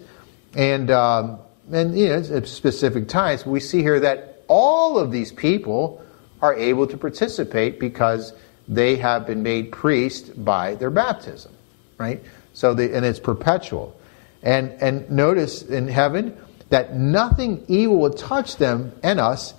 and um, and you know at specific times. We see here that all of these people are able to participate because they have been made priests by their baptism, right? So the, and it's perpetual, and and notice in heaven that nothing evil will touch them and us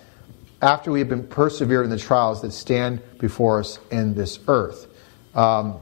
after we have been persevered in the trials that stand before us in this earth. Um,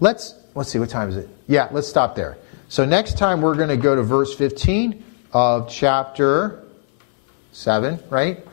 let's let's see what time is it? Yeah, let's stop there. So next time we're going to go to verse 15 of chapter 7, right?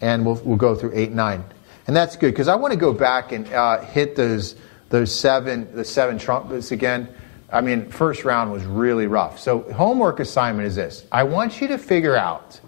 And we'll, we'll go through 8 and 9. And that's good because I want to go back and uh, hit those those seven the seven trumpets again. I mean, first round was really rough. So homework assignment is this: I want you to figure out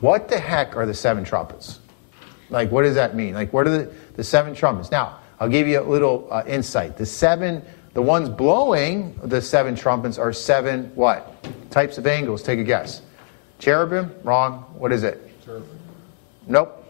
what the heck are the seven trumpets. Like, what does that mean? Like, what are the, the seven trumpets? Now, I'll give you a little uh, insight. The seven, the ones blowing the seven trumpets are seven what types of angels? Take a guess. Cherubim? Wrong. What is it? Cherubim. Nope.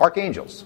Archangels.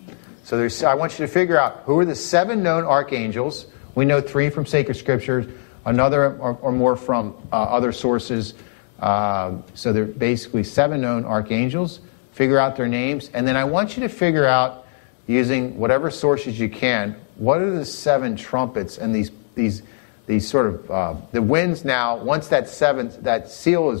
So there's, I want you to figure out who are the seven known archangels. We know three from sacred scriptures, another or, or more from uh, other sources. Uh, so there are basically seven known archangels. Figure out their names, and then I want you to figure out, using whatever sources you can, what are the seven trumpets and these these these sort of uh, the winds. Now, once that seventh that seal is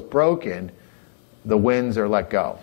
broken, the winds are let go.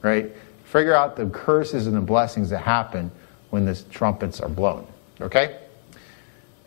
Right figure out the curses and the blessings that happen when the trumpets are blown. Okay?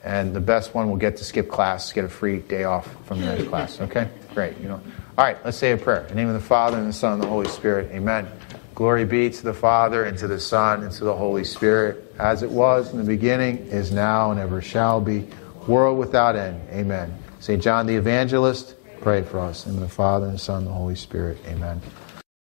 And the best one will get to skip class, get a free day off from the next class. Okay? Great. You know. All right, let's say a prayer. In the name of the Father and the Son and the Holy Spirit. Amen. Glory be to the Father and to the Son and to the Holy Spirit, as it was in the beginning, is now, and ever shall be, world without end. Amen. St. John the Evangelist, pray for us. In the, the Father and the Son and the Holy Spirit. Amen.